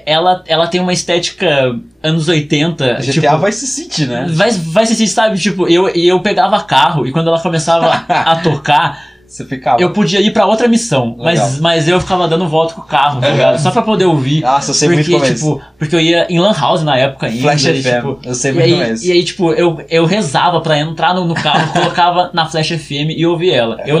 ela, ela tem uma estética anos 80. GTA tipo, Vice City, né? Vai, vai se sabe, tipo, eu, eu pegava carro e quando ela começava a tocar, Você ficava. eu podia ir pra outra missão, Legal. mas, mas eu ficava dando volta com o carro, tá É. ligado? Só pra poder ouvir. Nossa, eu sei porque, muito é tipo, Porque eu ia em Lan House na época ainda. Flash e, FM, tipo, eu sei e muito aí, como é. E aí, tipo, eu, eu rezava pra entrar no, no carro, colocava na Flash FM e ouvir ela. Eu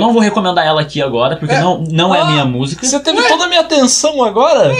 não vou recomendar ela aqui agora, porque não, não é Ah, minha música. Você teve toda a minha atenção agora?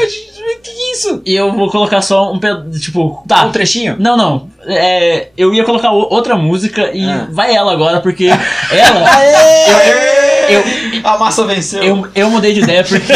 Que isso? E eu vou colocar só um pedaço, tipo, tá. Um trechinho? Não, não. É, eu ia colocar outra música e Ah. vai ela agora, porque ela. eu, eu, a massa venceu. eu, eu mudei de ideia porque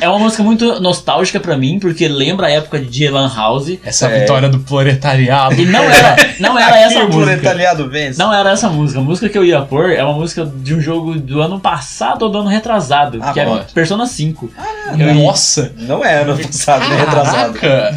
é uma música muito nostálgica pra mim, porque lembra a época de Lan House. Essa É. vitória do proletariado. E não era, não era essa o música. proletariado vence. Não era essa música. A música que eu ia pôr é uma música de um jogo do ano passado ou do ano retrasado, Ah, que bom. é Persona 5. Nossa! Não é ano passado, nem retrasado. Caraca!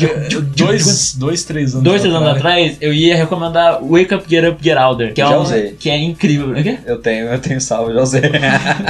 dois, dois, três anos Dois, três anos atrás. eu ia recomendar Wake Up, Get Up, Get Out There, que é, Já uma, usei. que é incrível. O quê? Eu tenho, eu tenho salvo, já usei.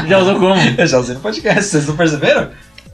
Já usou como? eu já usei no podcast, vocês não perceberam?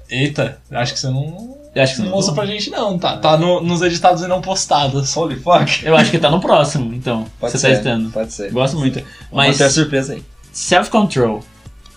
Eita, acho que você não. Eu acho que não não. mostra pra gente, não. Tá, tá no- nos editados e não postados. Holy fuck. Eu acho que tá no próximo, então. Pode você ser, tá editando. Pode ser. Gosto muito. Mas ter a surpresa aí. Self-Control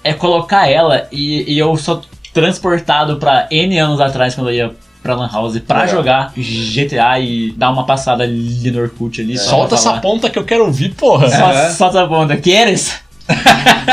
é colocar ela e, e eu sou transportado pra N anos atrás quando eu ia pra Lan House pra Legal. jogar GTA e dar uma passada ali no Orkut ali. só Solta essa ponta que eu quero ouvir, porra. É. Solta a ponta. Queres?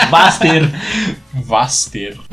Basteiro. Vasteiro.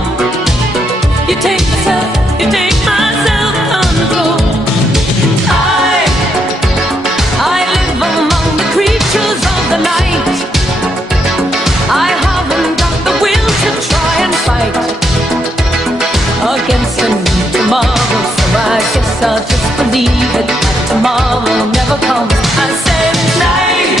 I just believe it. Tomorrow never comes. I said night.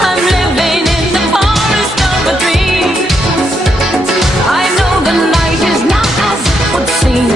I'm living in the forest of a dream. I know the night is not as it would seem.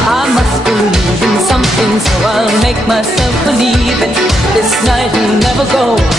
I must believe in something, so I'll make myself believe it. This night will never go.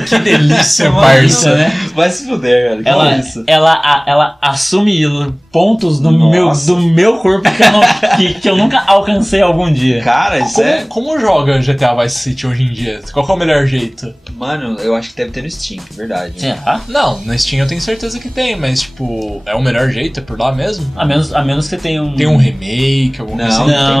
Que, de- que delícia, Mano, parça. né? Vai se fuder, cara. Que Ela, isso? ela, a- ela assume pontos do meu, do meu corpo que eu, não- que, que eu nunca alcancei algum dia. Cara, isso Como, é. como joga GTA Vice City hoje em dia? Qual que é o melhor jeito? Mano, eu acho que deve ter no Steam, verdade. Será? Não, no Steam eu tenho certeza que tem, mas tipo, é o melhor jeito? É por lá mesmo? A menos, a menos que tenha um. Tem um remake, alguma Não, coisa não, assim? tem Não,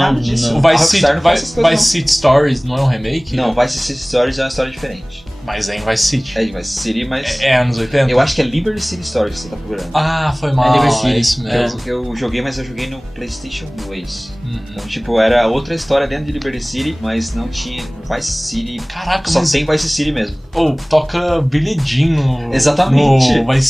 nada disso. não. O Vice City, não Vice, Vice City Stories não é um remake? Não, Vice City Stories é uma história diferente. Mas é em Vice City. É de Vice City, mas. É, é anos 80? Eu acho que é Liberty City Stories que você tá procurando. Ah, foi mal. Liberty City. É isso mesmo. Eu, eu joguei, mas eu joguei no PlayStation 2. Uhum. Então, tipo, era outra história dentro de Liberty City, mas não tinha Vice City. Caraca, Só mas tem Vice City mesmo. Pô, toca Billie Jean no, Exatamente. no Vice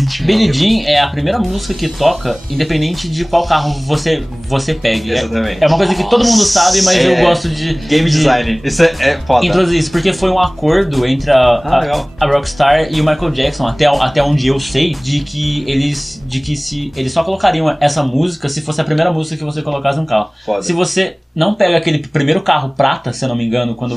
City. Billie mano. Jean é a primeira música que toca, independente de qual carro você, você pegue. É, Exatamente. é uma coisa que todo mundo Nossa, sabe, mas é. eu gosto de. Game de design. Isso é, é foda. Introduzir isso, porque foi um acordo entre a, Ah, a- a Rockstar e o Michael Jackson, até, até onde eu sei, de que eles. De que se. Eles só colocariam essa música se fosse a primeira música que você colocasse no carro. Foda. Se você não pega aquele primeiro carro prata, se eu não me engano, quando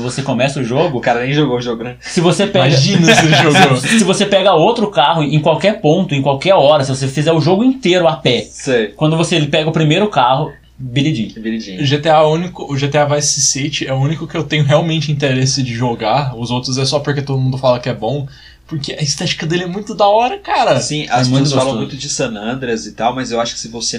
você começa o O jogo, cara nem jogou o jogo, né? se você pega. Imagina se ele jogou. se você pega outro carro em qualquer ponto, em qualquer hora, se você fizer o jogo inteiro a pé, Sei. quando você pega o primeiro carro, Billy Jean. Billie Jean. O GTA é o único, o GTA Vice City é o único que eu tenho realmente interesse de jogar. Os outros é só porque todo mundo fala que é bom. Porque a estética dele é muito da hora, cara. Sim, as pessoas falam muito de San Andreas e tal, mas eu acho que se você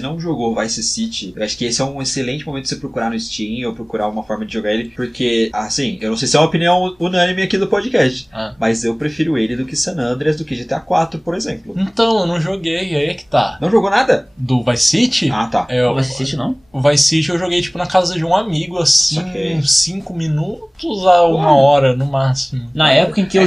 não jogou Vice City, eu acho que esse é um excelente momento de você procurar no Steam ou procurar uma forma de jogar ele, porque, assim, eu não sei se é uma opinião unânime aqui do podcast, Ah. mas eu prefiro ele do que San Andreas, do que GTA 4, por exemplo. Então, eu não joguei, aí é que tá. Não jogou nada? Do Vice City? Ah, tá. é, O Vice City não? o Vice City eu joguei tipo na casa de um amigo, assim, uns 5 minutos a uma hora no máximo. Na época em que eu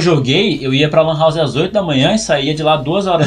joguei, eu ia pra Lan House às 8 da manhã e saía de lá 2 horas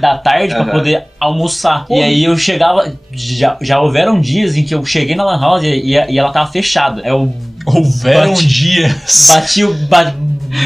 da tarde pra Aham. poder almoçar. E aí eu chegava. Já, já houveram dias em que eu cheguei na Lan House e, e ela tava fechada. Eu Houveram Bate- dias. bati o. ba-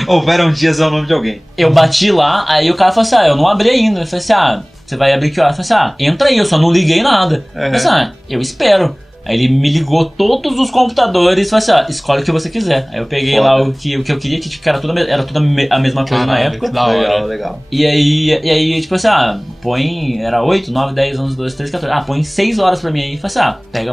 Houveram dias é o nome de alguém. eu bati lá, aí o cara falou assim: ah, eu não abri ainda. Eu falei assim: ah, você vai abrir que hora? Eu falei assim: ah, entra aí, eu só não liguei nada. Eu falei assim: ah, eu espero. Aí ele me ligou todos os computadores e falou assim: ah, escolhe o que você quiser. Aí eu peguei Foda. lá o que, o que eu queria, que tipo, era tudo, a me- era tudo a me- a mesma coisa na Caralho, época. que da hora. Legal, legal. E aí, e aí, tipo assim, ah, põe. Era 8, 9, 10, 11, 12, 13, 14. Ah, põe 6 horas pra mim aí. Fala assim, ah, pega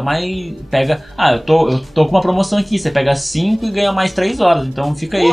mais. Pega. Ah, eu tô, eu tô com uma promoção aqui. Você pega 5 e ganha mais 3 horas. Então fica aí.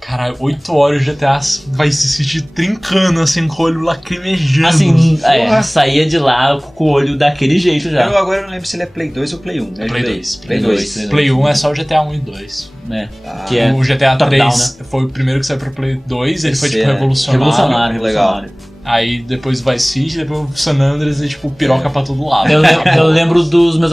Caralho, 8 horas o GTA vai se sentir trincando, assim, com o olho lacrimejando. Assim, é, saía de lá com o olho daquele jeito já. Eu agora não lembro se ele é Play 2 ou Play 1. Né? Play Play 2. Play 2. Play 1 é só o GTA 1 e 2. né? Ah, Que é o GTA top-down, 3 foi o primeiro que saiu pro Play 2, ele foi PC, tipo né? revolucionário. revolucionário, legal. revolucionário. Aí depois Vice City, depois o San Andreas e tipo piroca pra todo lado. Eu, lem- eu lembro dos meus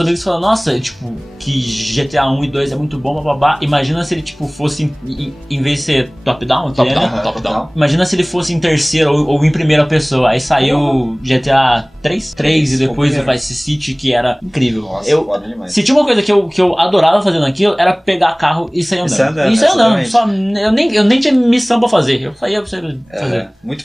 amigos falando, nossa, tipo, que GTA 1 e 2 é muito bom, babá. Imagina se ele, tipo, fosse, em, em- vez de ser top-down, que é, Top-down, né? top-down. Imagina se ele fosse em terceira ou, ou em primeira pessoa. Aí saiu GTA 3, 3 e depois o Vice City, que era incrível. Nossa, eu, se tinha uma coisa que eu, que eu adorava fazendo aquilo, era pegar carro e sair andando. sair andando, e sair andando. exatamente. Só, eu, nem, eu nem tinha missão pra fazer. Eu saía pra fazer. É, muito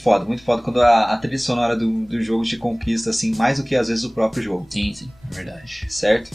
foda, muito foda quando a, a trilha sonora do, do jogo te conquista, assim, mais do que às vezes o próprio jogo, Sim, sim. Verdade. certo?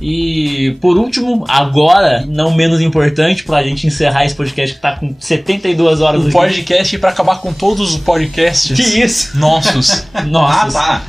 E por último, agora, não menos importante pra gente encerrar esse podcast que tá com 72 horas Um aqui. podcast pra acabar com todos os podcasts. Que isso? Nossos. Nossa, Ah,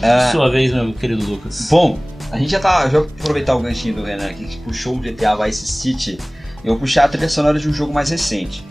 tá. sua vez, meu querido Lucas. Bom, a gente já tá. Já vou aproveitar o ganchinho do Renan aqui, que puxou o GTA Vice City. Eu vou puxar a trilha sonora de um jogo mais recente.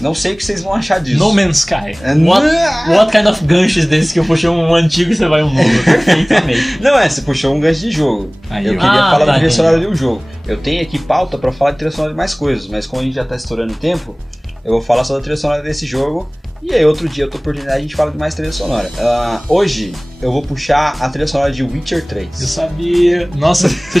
Não sei o que vocês vão achar disso. No Man's Sky. É, What, what kind of ganchos desse que eu puxei um antigo e você vai um novo? Perfeitamente. Não é, você puxou um gancho de jogo. Aí, eu ó. queria Ah, falar tá, da trilha sonora de um jogo. Eu tenho aqui pauta pra falar de trilha sonora de mais coisas, mas como a gente já tá estourando o tempo, eu vou falar só da trilha sonora desse jogo. E aí, outro dia, outra oportunidade, a gente fala de mais trilha sonora. Ah, hoje, eu vou puxar a trilha sonora de Witcher 3. Eu sabia. Nossa, se eu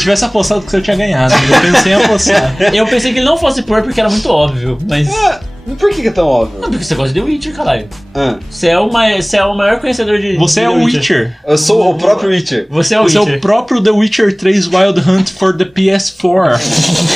tivesse apostado que você tinha ganhado. Eu pensei em apostar. Eu pensei que ele não fosse pôr porque era muito óbvio, mas. Ah, por que, que é tão óbvio? Não, porque você gosta de The Witcher, caralho. Ah, Você é o, mai- você é o maior conhecedor de. Você de é The o Witcher. eu sou o próprio Witcher. Você é o Você é Witcher. o próprio The Witcher 3 Wild Hunt for the PS4.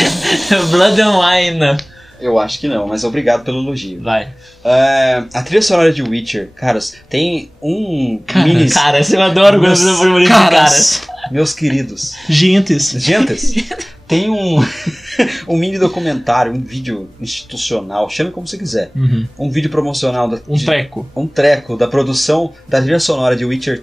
Blood and Wine. Eu acho que não, mas obrigado pelo elogio. Vai. É, a trilha sonora de Witcher, caras, tem um Caras. mini. Cara, eu adoro quando Meus você põe bonito de cara. caras. Meus queridos. Gentes. Gentes, tem um, um mini documentário, um vídeo institucional, chame como você quiser. Uhum. Um vídeo promocional da, Um de- treco. um treco da produção da trilha sonora de Witcher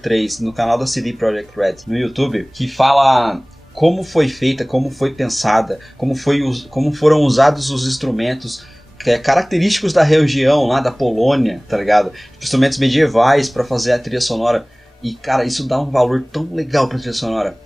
3 no canal da CD Projekt Red no YouTube, que fala como foi feita, como foi pensada, como, foi como foram usados os instrumentos que é, característicos da região lá da Polônia, tá ligado? Instrumentos medievais pra fazer a trilha sonora. E cara, isso dá um valor tão legal pra trilha sonora.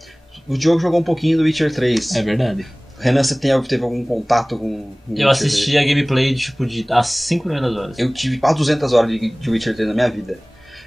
O Diogo jogou um pouquinho do Witcher 3. É verdade. Renan, você tem, teve algum contato com, Eu assisti a gameplay tipo de às 5 primeiras horas. eu tive quase 200 horas de, de Witcher 3 na minha vida.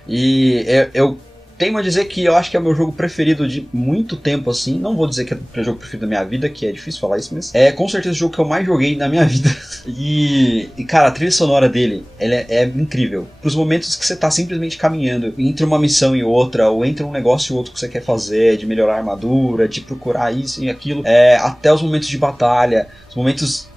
E eu, eu tenho a dizer que eu acho que é o meu jogo preferido de muito tempo, assim. Não vou dizer que é o jogo preferido da minha vida, que é difícil falar isso, mas é com certeza o jogo que eu mais joguei na minha vida. E, e cara, a trilha sonora dele ela é, é incrível. Pros momentos que você tá simplesmente caminhando entre uma missão e outra, ou entre um negócio e outro que você quer fazer, de melhorar a armadura, de procurar isso e aquilo, é, até os momentos de batalha, os momentos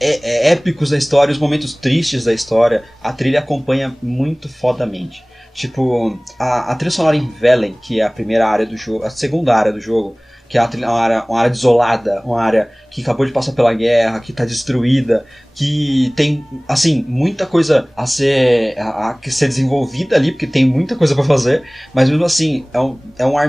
é- é épicos da história, os momentos tristes da história, a trilha acompanha muito fodamente. Tipo, a, a trilha sonora em Velen, que é a primeira área do jogo, a segunda área do jogo, que é uma, área, uma área desolada, uma área que acabou de passar pela guerra, que tá destruída, que tem, assim, muita coisa a ser, a, a ser desenvolvida ali, porque tem muita coisa pra fazer, mas mesmo assim, é um, é um ar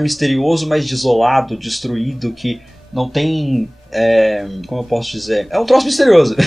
misterioso, mas desolado, destruído, que não tem. é, como eu posso dizer? É um troço misterioso.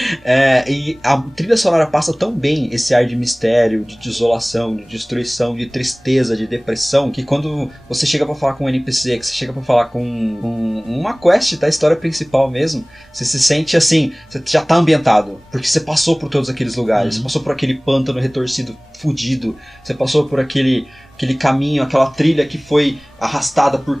É, e a trilha sonora passa tão bem esse ar de mistério, de desolação, de destruição, de tristeza, de depressão, que quando você chega pra falar com um NPC, que você chega pra falar com um- uma quest da história principal mesmo, você se sente assim, você já tá ambientado, porque você passou por todos aqueles lugares, você passou por aquele pântano retorcido, fudido, você passou por aquele aquele caminho, aquela trilha que foi arrastada por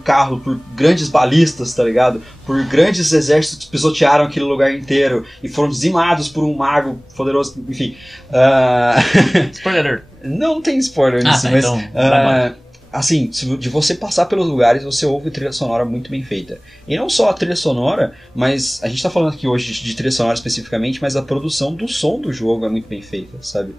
carro, por grandes balistas, tá ligado? Por grandes exércitos que pisotearam aquele lugar inteiro e foram dizimados por um mago poderoso, enfim. Ah, Spoiler. não, tem spoiler Ah, nisso, tá, mas. então, ah, embora. assim, de você passar pelos lugares, você ouve trilha sonora muito bem feita. E não só a trilha sonora, mas a gente tá falando aqui hoje de trilha sonora especificamente, mas a produção do som do jogo é muito bem feita, sabe?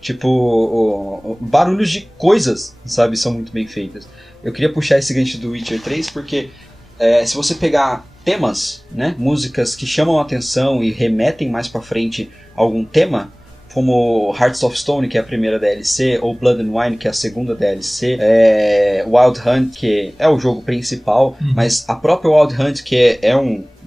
Tipo, o- o- barulhos de coisas, sabe, são muito bem feitas. Eu queria puxar esse gancho do Witcher 3 porque é, se você pegar temas, né, músicas que chamam a atenção e remetem mais pra frente a algum tema, como Hearts of Stone, que é a primeira DLC, ou Blood and Wine, que é a segunda DLC, é, Wild Hunt, que é o jogo principal, mas a própria Wild Hunt, que é, é um,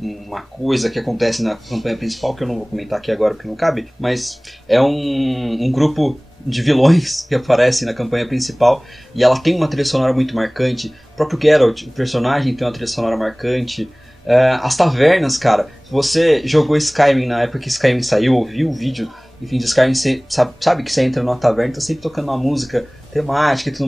uma coisa que acontece na campanha principal, que eu não vou comentar aqui agora porque não cabe, mas é um, um grupo de vilões que aparece na campanha principal e ela tem uma trilha sonora muito marcante. O próprio Geralt, o personagem, tem uma trilha sonora marcante. É, as tavernas, cara, você jogou Skyrim na época que Skyrim saiu, ouviu o vídeo, enfim, de Skyrim, você sabe, sabe que você entra numa taverna, tá sempre tocando uma música temática e tudo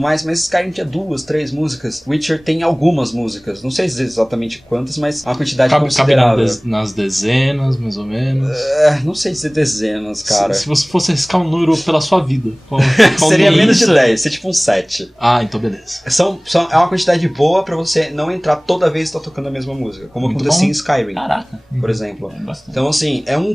mais, mas Skyrim tinha duas, três músicas. Witcher tem algumas músicas, não sei dizer exatamente quantas, mas é uma quantidade Cabe, cabe considerável. nas, nas dezenas, mais ou menos. É, não sei dizer dezenas, cara. Se, se você fosse arriscar um número pela sua vida, qual, qual Seria menos de 10, seria tipo um 7. Ah, então beleza. São, são, é uma quantidade boa pra você não entrar toda vez que tá tocando a mesma música, como Muito acontecia bom. em Skyrim, Caraca. por exemplo. É. Então, assim, é um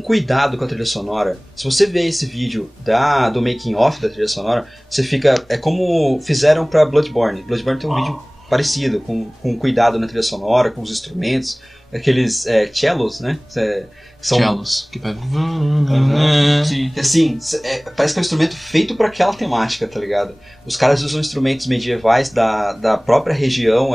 cuidado com a trilha sonora. Se você vê esse vídeo da, do making off da trilha sonora, você fica. É como fizeram pra Bloodborne. Bloodborne tem um vídeo parecido, com, com cuidado na trilha sonora, com os instrumentos, aqueles é, cellos, né? É, são, Cellos. Que vai... Uhum. Sim. Assim, é, parece que é um instrumento feito para aquela temática, tá ligado? Os caras usam instrumentos medievais da, da própria região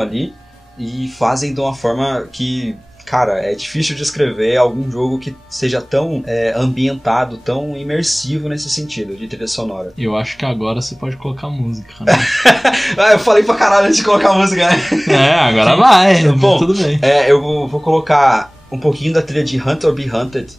ali e fazem de uma forma que, cara, é difícil de escrever algum jogo que seja tão é, ambientado, tão imersivo nesse sentido, de trilha sonora. Eu acho que agora você pode colocar música. Né? ah, eu falei pra caralho antes de colocar música, né? é, agora vai. Bom, tudo bem. É, eu vou, vou colocar um pouquinho da trilha de Hunt or Be Hunted,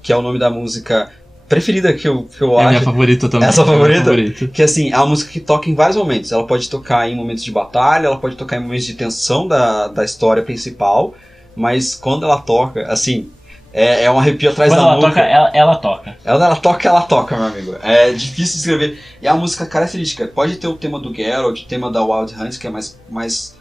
que é o nome da música preferida que eu, que eu É a acho. minha favorita também. Essa É minha favorita? favorita. Que assim, é uma música que toca em vários momentos. Ela pode tocar em momentos de batalha, ela pode tocar em momentos de tensão da, da história principal, mas quando ela toca, assim, é, é um arrepio atrás Quando da ela nuca. toca, ela, ela toca. Ela, ela toca, ela toca, meu amigo. É difícil escrever. E a música característica. Pode ter o tema do Geralt, o tema da Wild Hunt, que é mais, mais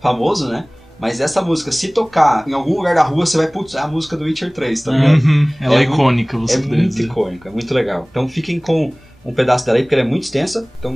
famoso, né? Mas essa música, se tocar em algum lugar da rua, você vai, putz, é a música do Witcher 3, tá ligado? Uhum, ela é, muito- icônica, você É muito dizer. icônica, é muito legal. Então fiquem com um pedaço dela aí, porque ela é muito extensa. Então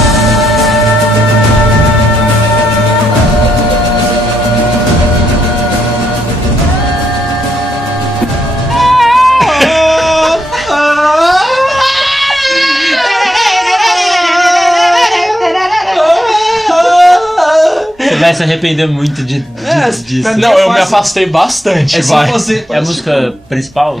Arrepender muito de, de- É, disso. Não, eu me afastei bastante, é só vai. você. É a música principal?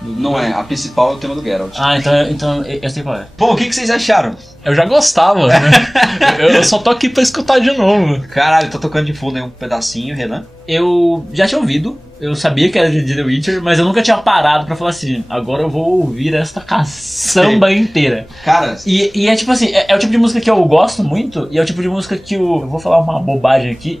Não é, a principal é o tema do Geralt. Ah, então, então eu eu sei qual é. Pô, o que, que vocês acharam? Eu já gostava, né? eu, eu só tô aqui pra escutar de novo. Caralho, tá tocando de fundo aí um pedacinho, Renan. Eu já tinha ouvido, eu sabia que era de The Witcher, mas eu nunca tinha parado pra falar assim, agora eu vou ouvir esta caçamba inteira. Cara, E, e é tipo assim, é, é o tipo de música que eu gosto muito, e é o tipo de música que o. Eu vou falar uma bobagem aqui,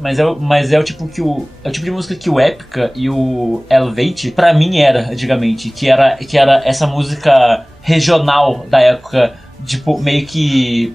mas é, o- mas é o tipo que o. É o tipo de música que o Épica e o Elevate, pra mim, era, antigamente. Que era, que era essa música regional da época, tipo, meio que.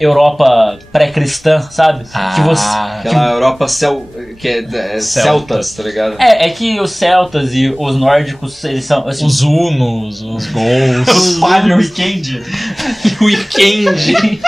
Europa pré-cristã, sabe? que você, que- Aquela Europa cel... que é, é, Celta. celtas, tá ligado? é, é que os celtas e os nórdicos, eles são assim, Os Unos, os Gols. Palha Weekend. Weekend.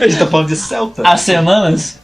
A gente tá falando de celta. as semanas,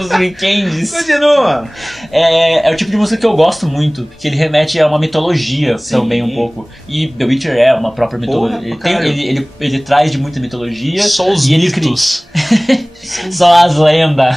os weekends. Continua. É, é o tipo de música que eu gosto muito, porque ele remete a uma mitologia Sim. também um pouco. E The Witcher é uma própria mitologia. Porra, Ele, tem- ele, ele, ele traz de muita mitologia. Só os e ele cria mitos. só as lendas.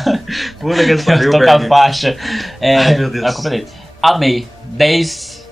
Puta que pariu, Tocar a faixa. É, Ai, meu Deus. A culpa é dele. Amei. 10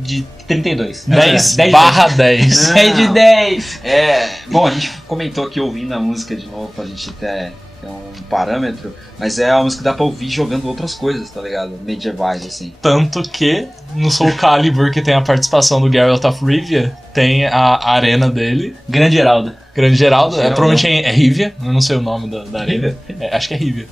de 32. 10 10 barra 10. 10 de 10. É, bom, a gente comentou aqui ouvindo a música de novo pra gente ter, ter um parâmetro, mas é uma música que dá pra ouvir jogando outras coisas, tá ligado? Medievais, assim. Tanto que no Soul Calibur, que tem a participação do Geralt of Rivia, tem a arena dele. Grande Geraldo. Grande Geraldo, é, Geraldo. provavelmente é, é Rivia, eu não sei o nome da, da arena. É, acho que é Rivia.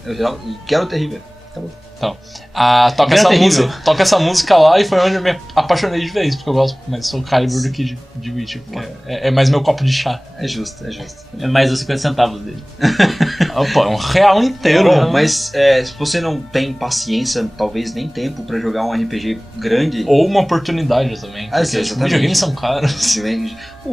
Já e quero terrível. Tá bom. Então, ah, toca, essa terrível. música, toca essa música lá e foi onde eu me apaixonei de vez, porque eu gosto mais de Soul Calibur do que de, de porque é, é mais meu copo de chá. É justo, é justo. É mais os 50 centavos dele. Opa, é um real inteiro. Bom, né? mas é, se você não tem paciência, talvez nem tempo pra jogar um RPG grande, Ou uma oportunidade também. Ah, Porque tipo, exatamente. videogames são caros. o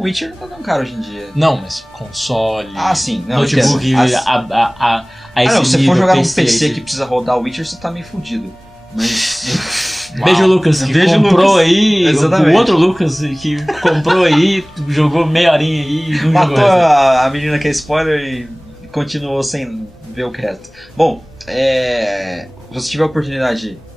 Witcher não tá tão caro hoje em dia. Não, mas console. Ah, sim. Não, Notebook. As- a, a, a, a Ah, esse não, se for jogar num PC, PC esse- que precisa rodar o Witcher, você tá meio fudido. Mas. Beijo, Lucas, que Beijo, comprou Lucas. aí. Exatamente. O outro Lucas que comprou aí, jogou meia horinha aí e não Matou jogou. essa. a, a menina que é spoiler e continuou sem ver o crédito. Bom, é, se você tiver a oportunidade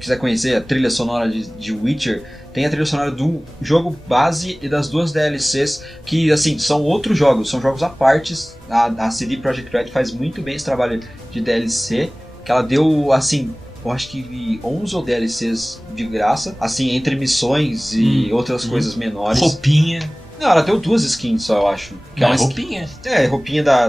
quiser conhecer a trilha sonora de, de Witcher, tem a trilha sonora do jogo base e das duas DLCs, que assim, são outros jogos, são jogos à parte. A, a CD Projekt Red faz muito bem esse trabalho de DLC, que ela deu assim. Eu acho que 11 ou DLCs de graça, assim, entre missões e outras coisas menores. Roupinha. Não, ela deu duas skins só, eu acho. Que é Não, uma skin- roupinha. é, roupinha da,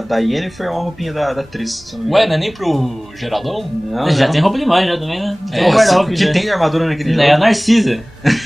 da Yennefer é uma roupinha da, da atriz. não me Ué, não é nem pro Geraldão? Não, já não. tem roupa demais já também, né? É, Tem um Pô, guarda-roupa que já. tem de armadura naquele É a jogo? Narcisa.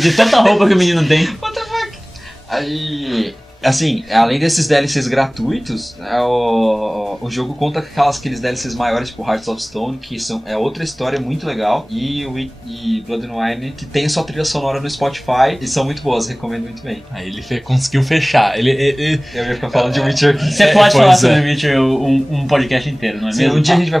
De tanta roupa que o menino tem. Aí, assim, além desses DLCs gratuitos, é, o, o jogo conta com aquelas, aqueles DLCs maiores, tipo Hearts of Stone, que são, é outra história muito legal, e, o, e Blood and Wine, que tem sua trilha sonora no Spotify, e são muito boas, recomendo muito bem. Aí ele fe- conseguiu fechar. Ele, ele- Eu ia ficar falando de Witcher aqui. Você É, pode pois falar é. sobre Witcher um, um podcast inteiro, não é Sim, mesmo? um dia a gente vai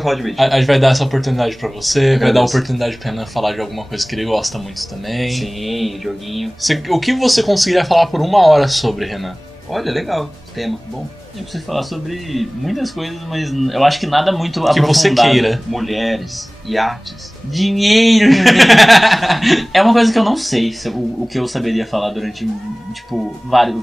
falar de Witcher. a, a gente vai dar essa oportunidade pra você, vai dar oportunidade pra Renan falar de alguma coisa que ele gosta muito também. Sim, joguinho. Você- o que você conseguiria falar por uma hora sobre, Renan? Olha, legal, tema, bom. Eu preciso falar sobre muitas coisas, mas eu acho que nada muito Que você queira. Mulheres, iates. Dinheiro, É uma coisa que eu não sei se- o, o que eu saberia falar durante, tipo, vários,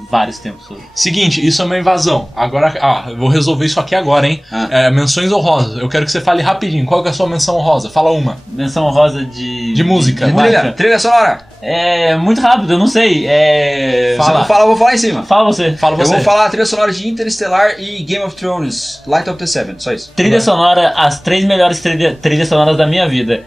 vários tempos sobre. Seguinte, isso é uma invasão. Agora, ah, eu vou resolver isso aqui agora, hein? Ah. É, menções honrosas. Eu quero que você fale rapidinho. Qual é a sua menção honrosa? Fala uma. Menção rosa de. De música. de Trilha, trilha sonora. É muito rápido, eu não sei. É. Fala. Eu vou falar, eu vou falar em cima. Fala você. Fala Eu você. vou falar a trilha sonora de Interestelar e Game of Thrones, Light of the Seven, só isso. Trilha sonora, as três melhores trilha, trilhas sonoras da minha vida: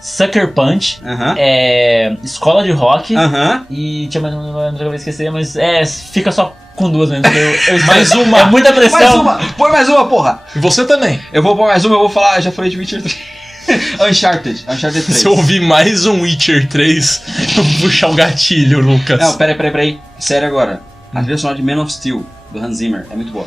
Sucker Punch, Aham. é, Escola de Rock Aham. e. Tinha mais uma, não vou esquecer, mas é. Fica só com duas mesmo. Eu, eu Mais uma. É muita pressão. Mais uma! Põe mais uma, porra! E você também. Eu vou pôr mais uma, eu vou falar, já falei de Witcher 3. Uncharted, Uncharted 3. Se eu ouvir mais um Witcher 3, eu vou puxar o gatilho, Lucas. Não, peraí, peraí, peraí. Sério agora. A trilha sonora de Man of Steel, do Hans Zimmer, é muito boa.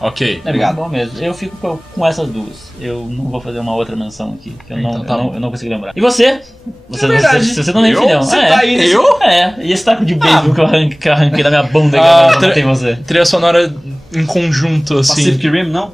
Ok. É Obrigado. muito bom mesmo. Eu fico com, com essas duas. Eu não vou fazer uma outra menção aqui, que eu, não, Então tá eu, não, eu não consigo lembrar. E você? Você, É verdade. você, você não lembra, Eu? filhão? Você é. tá aí nesse- Eu? É, e esse taco de beisebol que, eu arranquei, que eu arranquei da minha bunda que Ah, agora tra- não tem você. Trilha sonora em conjunto, assim. Pacific Rim, não?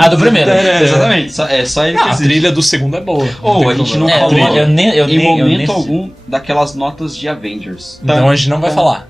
A do primeiro. Exatamente, só- é só ele que Ah, a trilha do segundo é boa. Ou tem a gente não. É, falou eu nem- eu em nem- eu momento nem- algum daquelas notas de Avengers. Então a gente não vai falar.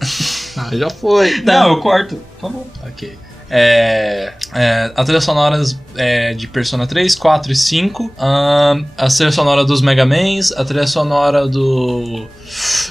Ah, já foi. Não, eu corto. Tá bom. Ok. É, é, a trilha sonora é, de Persona 3, 4 e 5. ahn, a trilha sonora dos Mega Mans. A trilha sonora do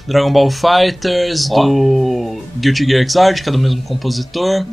Dragon Ball Fighters. Ó. Do Guilty Gear Xrd, que é do mesmo compositor.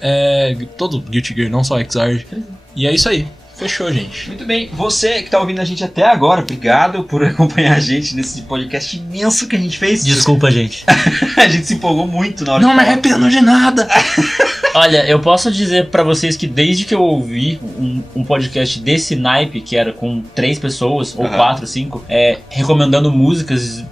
É, todo Guilty Gear, não só Xrd. E é isso aí. Fechou, gente. Muito bem, você que tá ouvindo a gente até agora, obrigado por acompanhar a gente nesse podcast imenso que a gente fez. Desculpa, gente. a gente se empolgou muito na hora Não de me arrependo de nada. Olha, eu posso dizer pra vocês que desde que eu ouvi um, um podcast desse naipe, que era com três pessoas, ou Aham. quatro, cinco, é, recomendando músicas.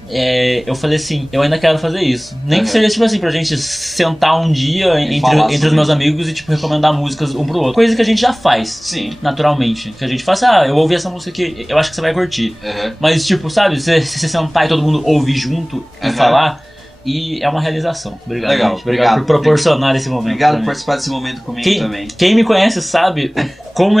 É, eu falei assim, eu ainda quero fazer isso. Nem que Aham. seja tipo assim, pra gente sentar um dia E entre, entre os meus amigos e tipo recomendar músicas um pro outro. Coisa que a gente já faz. Sim. Naturalmente. Que a gente faz, ah, eu ouvi essa música aqui, eu acho que você vai curtir. Aham. Mas, tipo, sabe, você, você sentar e todo mundo ouvir junto e Aham. falar, e é uma realização. Obrigado, Legal, gente. Obrigado, obrigado. por proporcionar esse momento. Obrigado por participar desse momento comigo Quem, também. quem me conhece sabe como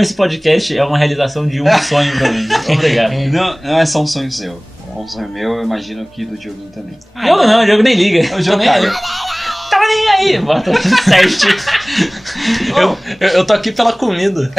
esse podcast é uma realização de um sonho pra mim. Obrigado. Não, não é só um sonho seu. Sonho meu, eu imagino que do Dioguinho também. Diogo não, o Diogo nem liga. O Diogo Tô nem aí. Tava nem aí, bota certo. Eu, eu, eu tô aqui pela comida.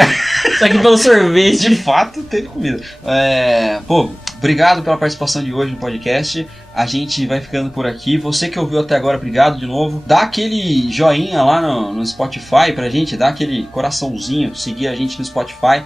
Só aqui pelo sorvete. De fato, teve comida. É, pô, obrigado pela participação de hoje no podcast. A gente vai ficando por aqui. Você que ouviu até agora, obrigado de novo. Dá aquele joinha lá no, no Spotify pra gente, dá aquele coraçãozinho, seguir a gente no Spotify.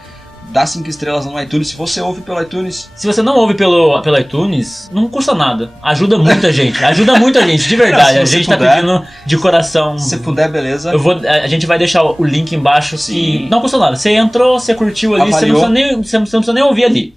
Dá cinco estrelas no iTunes. Se você ouve pelo iTunes, Se você não ouve pelo, pelo iTunes, não custa nada. Ajuda muita gente. Ajuda muita gente, de verdade. Não, a gente tá puder. pedindo de coração. se puder, beleza. Eu vou, a gente vai deixar o link embaixo Sim. e não custa nada. Você entrou, você curtiu ali, você não, precisa nem, você não precisa nem ouvir ali.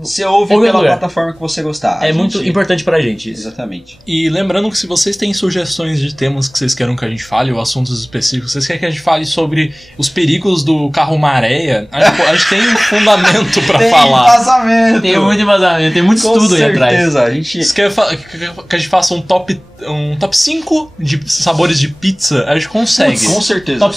Você ouve Ouve pela lugar. plataforma que você gostar. A é muito gente- importante pra gente isso. Exatamente. E lembrando que se vocês têm sugestões de temas que vocês queiram que a gente fale, ou assuntos específicos, vocês querem que a gente fale sobre os perigos do carro maréia, a gente, a gente tem um fundamento pra Tem falar. vazamento. Tem muito embasamento, tem muito Com estudo aí atrás. certeza. A gente Se quer que a gente faça um top, um top 5 de sabores de pizza, a gente consegue. Com certeza. Top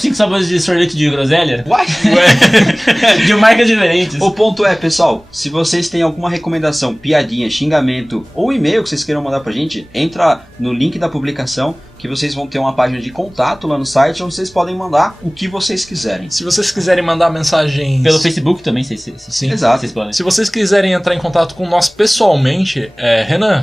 5 sabores de sorvete de groselha? Uai. de marcas diferentes. O ponto é, pessoal, se vocês têm alguma recomendação, piadinha, xingamento ou e-mail que vocês queiram mandar pra gente, entra no link da publicação que vocês vão ter uma página de contato lá no site onde vocês podem mandar o que vocês quiserem. Se vocês quiserem mandar mensagens. Pelo Facebook também, vocês, vocês, Sim. Exato. vocês podem. Se vocês quiserem entrar em contato com nós pessoalmente, é, Renan,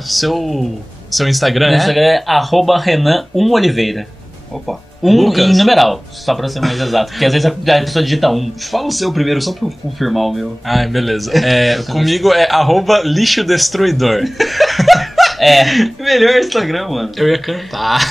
seu, seu Instagram Meu é? Instagram é arroba Renan1Oliveira. Opa. Um Lucas. em numeral, só pra ser mais exato. Porque às vezes a a pessoa digita um. Fala o seu primeiro, só pra eu confirmar o meu. Ah, beleza. É, comigo é arroba lixo destruidor. É. Melhor Instagram, mano. Eu ia cantar.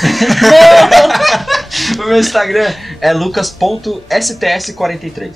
O meu Instagram é lucas.sts43.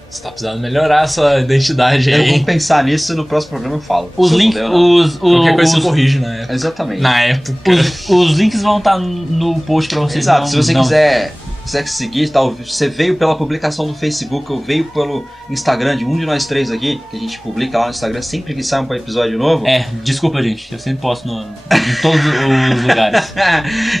Você tá precisando melhorar essa identidade Eu aí. vou pensar nisso no próximo programa eu falo. Os eu links. Os, os, Qualquer coisa você os, corrige na época. Exatamente. Na época. os, os links vão estar no post pra vocês. Exato, não- se você não- quiser, quiser seguir, tal, você veio pela publicação do Facebook ou veio pelo Instagram de um de nós três aqui, que a gente publica lá no Instagram sempre que sai um episódio novo. É, desculpa, gente. Eu sempre posto no, em todos os lugares.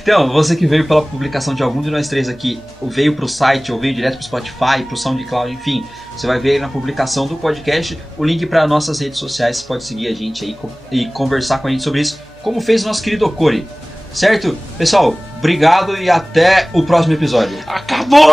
então, você que veio pela publicação de algum de nós três aqui, ou veio pro site, ou veio direto pro Spotify, pro SoundCloud, enfim, você vai ver aí na publicação do podcast o link para nossas redes sociais, você pode seguir a gente aí e conversar com a gente sobre isso, como fez o nosso querido Okori. Certo? Pessoal, obrigado e até o próximo episódio. Acabou!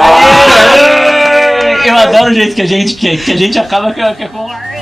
Eu adoro o jeito que a gente, que, que a gente acaba com. com-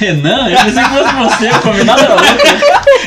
Renan, eu pensei que fosse você, o combinado era outro.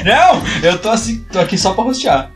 Não, eu tô assim, tô aqui só pra rostear.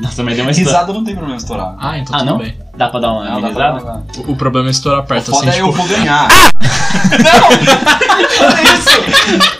Nossa, mas deu uma história. Risada não tem problema estourar. Ah, então Ah, tudo não? bem. Dá pra dar uma Não, falar. O, o problema é estourar perto, assim, é eu tipo... vou ganhar.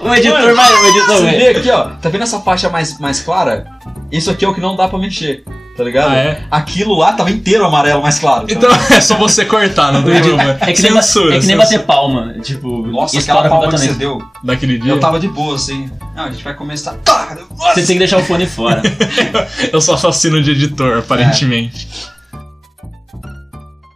O editor vai, o editor Você vê aqui, ó, tá vendo essa faixa mais, mais clara? Isso aqui é o que não dá pra mexer, tá ligado? Ah, é? Aquilo lá tava inteiro amarelo mais claro. tá Então é só você cortar, não tem problema. É que, nem, Censura, é que nem bater palma. Tipo, Nossa, aquela palma que você deu, Daquele dia. eu tava de boa, assim. Não, a gente vai começar. Tá! Você tem que deixar o fone fora. Eu sou assassino de editor, aparentemente.